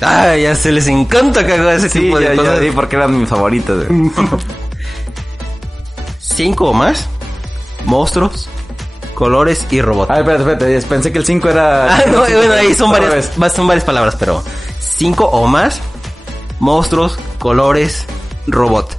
Ah, ya se les encanta que haga ese Sí, tipo de ya, cosas. di porque eran mis favoritos. Cinco o más. Monstruos, colores y robots. A ver, espérate, espérate. Pensé que el 5 era... Ah, no, bueno, ahí son varias, son varias palabras, pero cinco o más. Monstruos, colores, robot.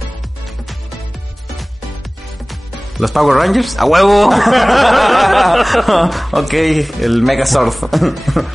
¿Los Power Rangers? ¡A huevo! ok, el Megazord.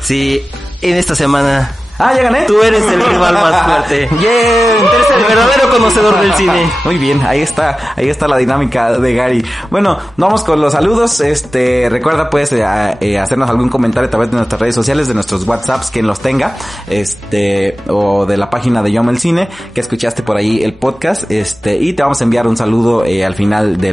sí, en esta semana ah, ya gané. tú eres el rival más fuerte. Bien. Eres el verdadero conocedor del cine. Muy bien, ahí está, ahí está la dinámica de Gary. Bueno, vamos con los saludos. Este, recuerda pues eh, eh, hacernos algún comentario a través de nuestras redes sociales, de nuestros WhatsApps, quien los tenga, este, o de la página de Yom el Cine, que escuchaste por ahí el podcast, este, y te vamos a enviar un saludo eh, al final de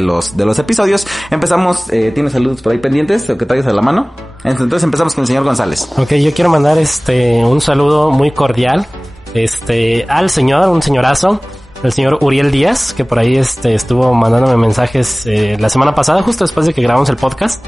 los de los episodios. Empezamos, eh, ¿tienes saludos por ahí pendientes o que traigas a la mano? Entonces empezamos con el señor González. Ok, yo quiero mandar este un saludo muy cordial este al señor, un señorazo, el señor Uriel Díaz, que por ahí este estuvo mandándome mensajes eh, la semana pasada, justo después de que grabamos el podcast.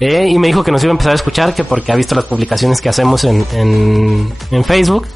eh, y me dijo que nos iba a empezar a escuchar, que porque ha visto las publicaciones que hacemos en, en, en Facebook.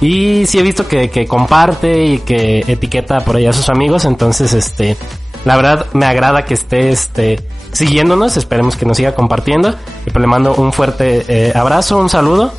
Y sí he visto que, que comparte y que etiqueta por ahí a sus amigos. Entonces, este, la verdad me agrada que esté este, siguiéndonos. Esperemos que nos siga compartiendo. Y pues le mando un fuerte eh, abrazo, un saludo.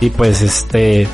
Y pues este,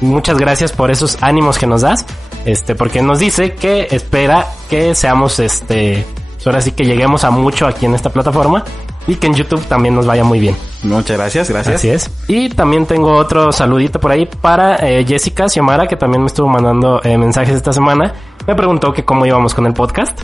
muchas gracias por esos ánimos que nos das. Este, porque nos dice que espera que seamos este, ahora sí que lleguemos a mucho aquí en esta plataforma. Y que en YouTube también nos vaya muy bien. Muchas gracias, gracias. Así es. Y también tengo otro saludito por ahí para eh, Jessica Xiomara, que también me estuvo mandando eh, mensajes esta semana. Me preguntó que cómo íbamos con el podcast.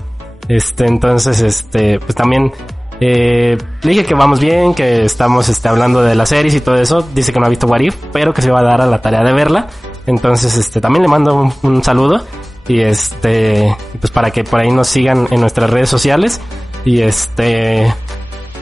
Este, entonces, este, pues también eh, le dije que vamos bien, que estamos este, hablando de las series y todo eso. Dice que no ha visto Warif, pero que se va a dar a la tarea de verla. Entonces, este, también le mando un, un saludo. Y este, pues para que por ahí nos sigan en nuestras redes sociales. Y este,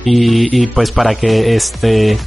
y, y pues para que este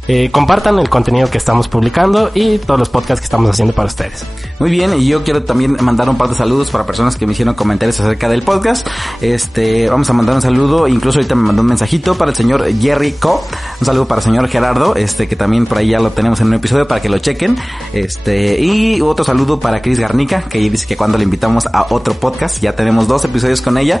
eh, compartan el contenido que estamos publicando y todos los podcasts que estamos haciendo para ustedes. Muy bien, y yo quiero también mandar un par de saludos para personas que me hicieron comentarios acerca del podcast. Este, vamos a mandar un saludo, incluso ahorita me mandó un mensajito para el señor Jerry Co. Un saludo para el señor Gerardo, este, que también por ahí ya lo tenemos en un episodio para que lo chequen. Este, y otro saludo para Chris Garnica, que dice que cuando le invitamos a otro podcast, ya tenemos dos episodios con ella,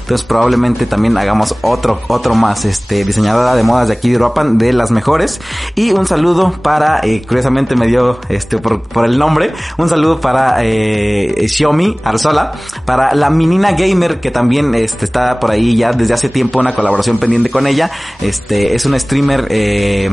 entonces probablemente también hagamos otro, otro más, este, diseñadora de modas de aquí de Uruapan, de las mejores. Y un saludo para, eh, curiosamente me dio, este, por, el nombre, un saludo para, eh, Xiaomi Arzola, para la menina gamer que también, este, está por ahí ya desde hace tiempo una colaboración pendiente con ella, este, es una streamer, eh,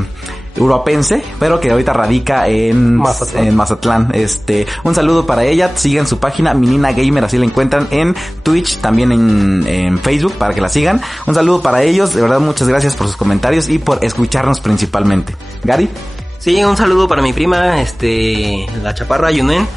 Europense, pero que ahorita radica en Mazatlán. en Mazatlán. Este, un saludo para ella. Sigan su página Minina Gamer, así la encuentran en Twitch, también en, en Facebook para que la sigan. Un saludo para ellos. De verdad, muchas gracias por sus comentarios y por escucharnos principalmente. Gary. Sí, un saludo para mi prima, este, la chaparra Yunen.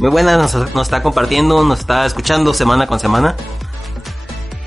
Muy buena, nos, nos está compartiendo, nos está escuchando semana con semana.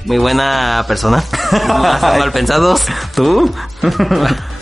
Muy buena persona. No están mal pensados. ¿Tú?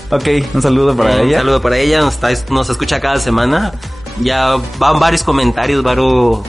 ok, un saludo para Eh, Un ella. saludo para ella, nos, está- nos escucha cada semana. Ya van varios comentarios, varios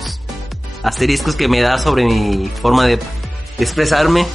asteriscos que me da sobre mi forma de expresarme.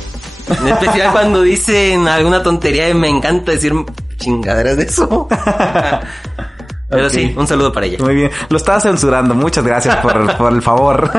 En especial cuando dicen alguna tontería y me encanta decir chingaderas de eso. Pero sí, un saludo para ella. Muy bien, lo estaba censurando, muchas gracias por, por el favor.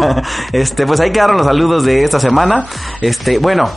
este, pues ahí quedaron los saludos de esta semana. Este, bueno,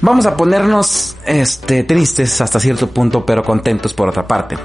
vamos a ponernos, este, tristes hasta cierto punto, pero contentos por otra parte.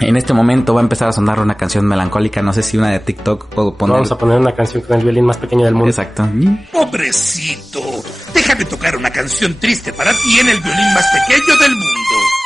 En este momento va a empezar a sonar una canción melancólica, no sé si una de TikTok puedo poner. Vamos a poner una canción con el violín más pequeño del mundo. Exacto. Pobrecito, déjame tocar una canción triste para ti en el violín más pequeño del mundo.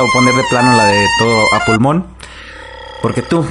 O poner de plano la de todo a pulmón. Porque tú,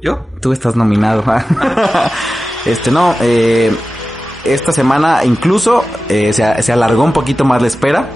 ¿Yo? Tú estás nominado. este no, eh, esta semana incluso eh, se, se alargó un poquito más la espera.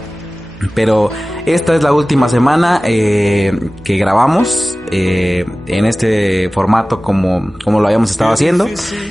Pero esta es la última semana eh, que grabamos eh, en este formato como, como lo habíamos estado haciendo.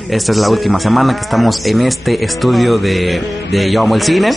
Esta es la última semana que estamos en este estudio de, de Yo Amo el Cine.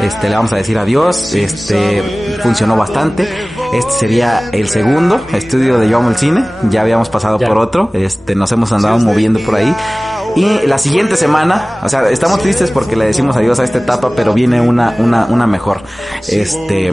Este, le vamos a decir adiós. Este, funcionó bastante. Este sería el segundo estudio de Yo Amo el Cine. Ya habíamos pasado Ya. por otro. Este, nos hemos andado moviendo por ahí. Y la siguiente semana, o sea, estamos tristes porque le decimos adiós a esta etapa, pero viene una, una, una mejor. Este,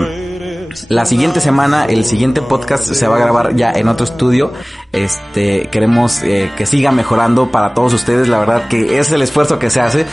la siguiente semana, el siguiente podcast se va a grabar ya en otro estudio. Este, queremos eh, que siga mejorando para todos ustedes. La verdad que es el esfuerzo que se hace.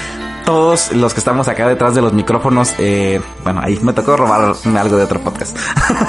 Todos los que estamos acá detrás de los micrófonos, eh, bueno, ahí me tocó robarme algo de otro podcast.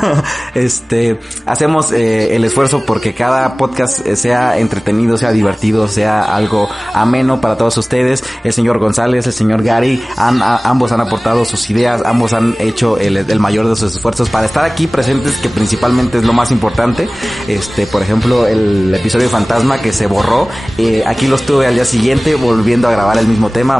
este, hacemos eh, el esfuerzo porque cada podcast eh, sea entretenido, sea divertido, sea algo ameno para todos ustedes. El señor González, el señor Gary, han- ambos han aportado sus ideas, ambos han hecho el, el mayor de sus esfuerzos para estar aquí presentes, que principalmente es lo más importante. Este, por ejemplo, el episodio Fantasma que se borró, eh, aquí lo estuve al día siguiente volviendo a grabar el mismo tema.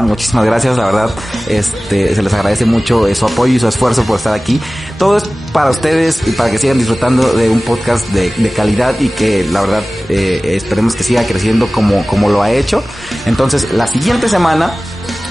Muchísimas gracias, la verdad, este, se les agradece mucho su apoyo y su esfuerzo por estar aquí. Todo es para ustedes y para que sigan disfrutando de un podcast de, de calidad y que la verdad eh, esperemos que siga creciendo como, como lo ha hecho. Entonces, la siguiente semana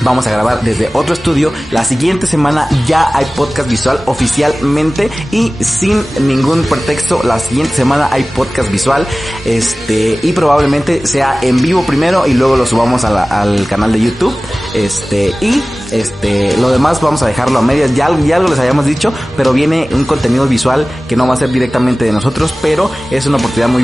Vamos a grabar desde otro estudio. La siguiente semana ya hay podcast visual oficialmente y sin ningún pretexto. La siguiente semana hay podcast visual. Este, y probablemente sea en vivo primero y luego lo subamos al canal de YouTube. Este, y este, lo demás vamos a dejarlo a medias. Ya, ya algo les habíamos dicho, pero viene un contenido visual que no va a ser directamente de nosotros, pero es una oportunidad muy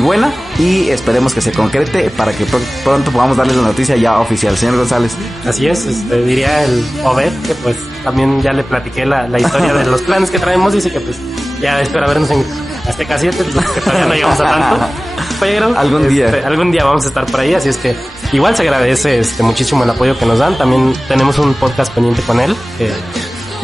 buena y esperemos que se concrete para que pr- pronto podamos darles la noticia ya oficial. Señor González. Así es, este, diría el Obed, que pues también ya le platiqué la, la historia de los planes que traemos, dice que pues ya espera vernos en Azteca 7, pues, que todavía no llegamos a tanto, pero Algún día. este, algún día vamos a estar por ahí, así es que igual se agradece este muchísimo el apoyo que nos dan, también tenemos un podcast pendiente con él, que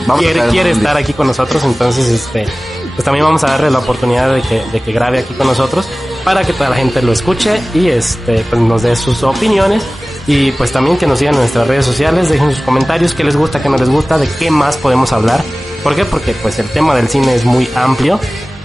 Vamos quiere, quiere estar día. aquí con nosotros, entonces este pues también vamos a darle la oportunidad de que, de que grabe aquí con nosotros para que toda la gente lo escuche y este pues nos dé sus opiniones y pues también que nos sigan en nuestras redes sociales, dejen sus comentarios, qué les gusta, qué no les gusta, de qué más podemos hablar. ¿Por qué? Porque pues el tema del cine es muy amplio.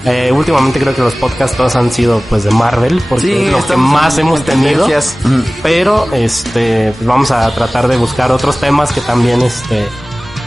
Eh, últimamente creo que los podcasts todos han sido pues de Marvel, porque Sí, es lo que más hemos tenido. Ujú. Pero este pues vamos a tratar de buscar otros temas que también este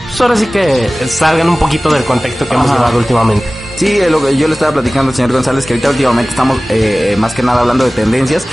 pues ahora sí que salgan un poquito del contexto que hemos llevado últimamente. Sí, lo que yo le estaba platicando al señor González que ahorita últimamente estamos eh, eh, más que nada hablando de tendencias.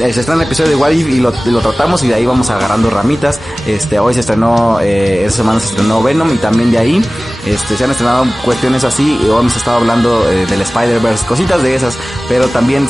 Eh, se estrena el episodio de What If y lo, lo tratamos y de ahí vamos agarrando ramitas. Este, hoy se estrenó, eh, esta semana se estrenó Venom y también de ahí este, se han estrenado cuestiones así y hoy hemos estado hablando eh, del Spider-Verse, cositas de esas, pero también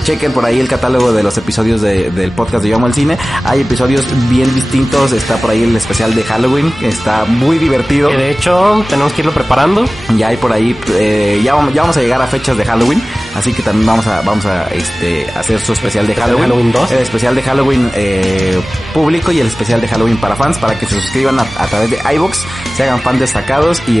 chequen por ahí el catálogo de los episodios de- del podcast de Yo Amo el Cine. Hay episodios bien distintos, está por ahí el especial de Halloween, está muy divertido. Que de hecho tenemos que irlo preparando. Ya hay por ahí, eh, ya, vamos, ya vamos a llegar a fechas de Halloween, así que también vamos a, vamos a este, hacer su especial de Halloween. Halloween 2. El especial de Halloween eh, público y el especial de Halloween para fans, para que se suscriban a, a través de iBox, se hagan fans destacados y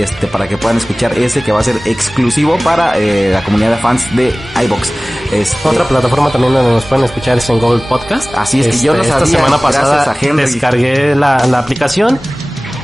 este para que puedan escuchar ese que va a ser exclusivo para eh, la comunidad de fans de iBox. Este, Otra plataforma también donde nos pueden escuchar es en Google Podcast. Este, Así es que yo no Esta sabía, semana pasada descargué la, la aplicación,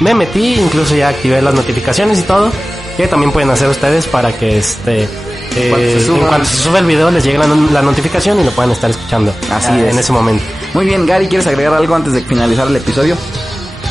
me metí, incluso ya activé las notificaciones y todo. Que también pueden hacer ustedes para que este eh, suba. en cuanto se sube el video les llegue la, la notificación y lo puedan estar escuchando Así eh, es. en ese momento. Muy bien, Gary, ¿quieres agregar algo antes de finalizar el episodio?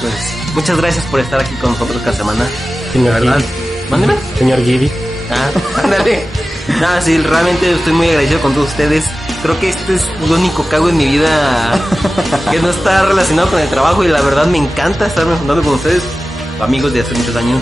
Pues muchas gracias por estar aquí con nosotros cada semana. Señor. Gibby. Mándeme. Señor Gibby. Ah, ándale. Nada, sí, realmente estoy muy agradecido con todos ustedes. Creo que este es lo único que hago en mi vida que no está relacionado con el trabajo y la verdad me encanta estarme juntando con ustedes, amigos de hace muchos años.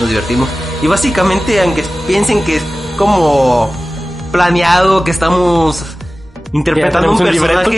Nos divertimos. Y básicamente, aunque piensen que es como planeado, que estamos interpretando un libreto.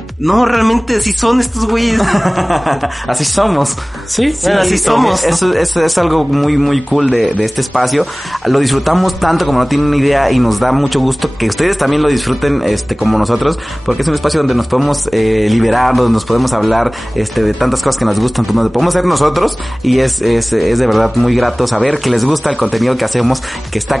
No, realmente así son estos güeyes. Así somos. Sí, Bueno, así somos. Eso, eso es algo muy, muy cool de, de este espacio. Lo disfrutamos tanto como no tienen una idea y nos da mucho gusto que ustedes también lo disfruten, este, como nosotros, porque es un espacio donde nos podemos eh, liberar, donde nos podemos hablar, este, de tantas cosas que nos gustan, pues donde podemos ser nosotros y es, es, es de verdad muy grato saber que les gusta el contenido que hacemos, que está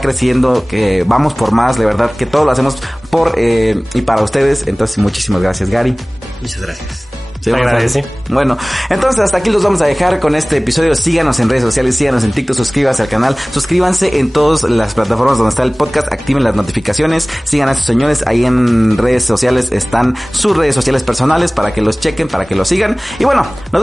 creciendo, que vamos por más, de verdad, que todo lo hacemos por eh, y para ustedes. Entonces, muchísimas gracias, Gary. Muchas gracias. Sí, agradece. Bueno, entonces hasta aquí los vamos a dejar con este episodio. Síganos en redes sociales, síganos en TikTok, suscríbanse al canal, suscríbanse en todas las plataformas donde está el podcast, activen las notificaciones, sigan a estos señores, ahí en redes sociales están sus redes sociales personales para que los chequen, para que los sigan. Y bueno, nos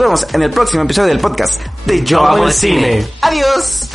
vemos en el próximo episodio del podcast de Yo Amo Amo el el Cine. Cine. Adiós.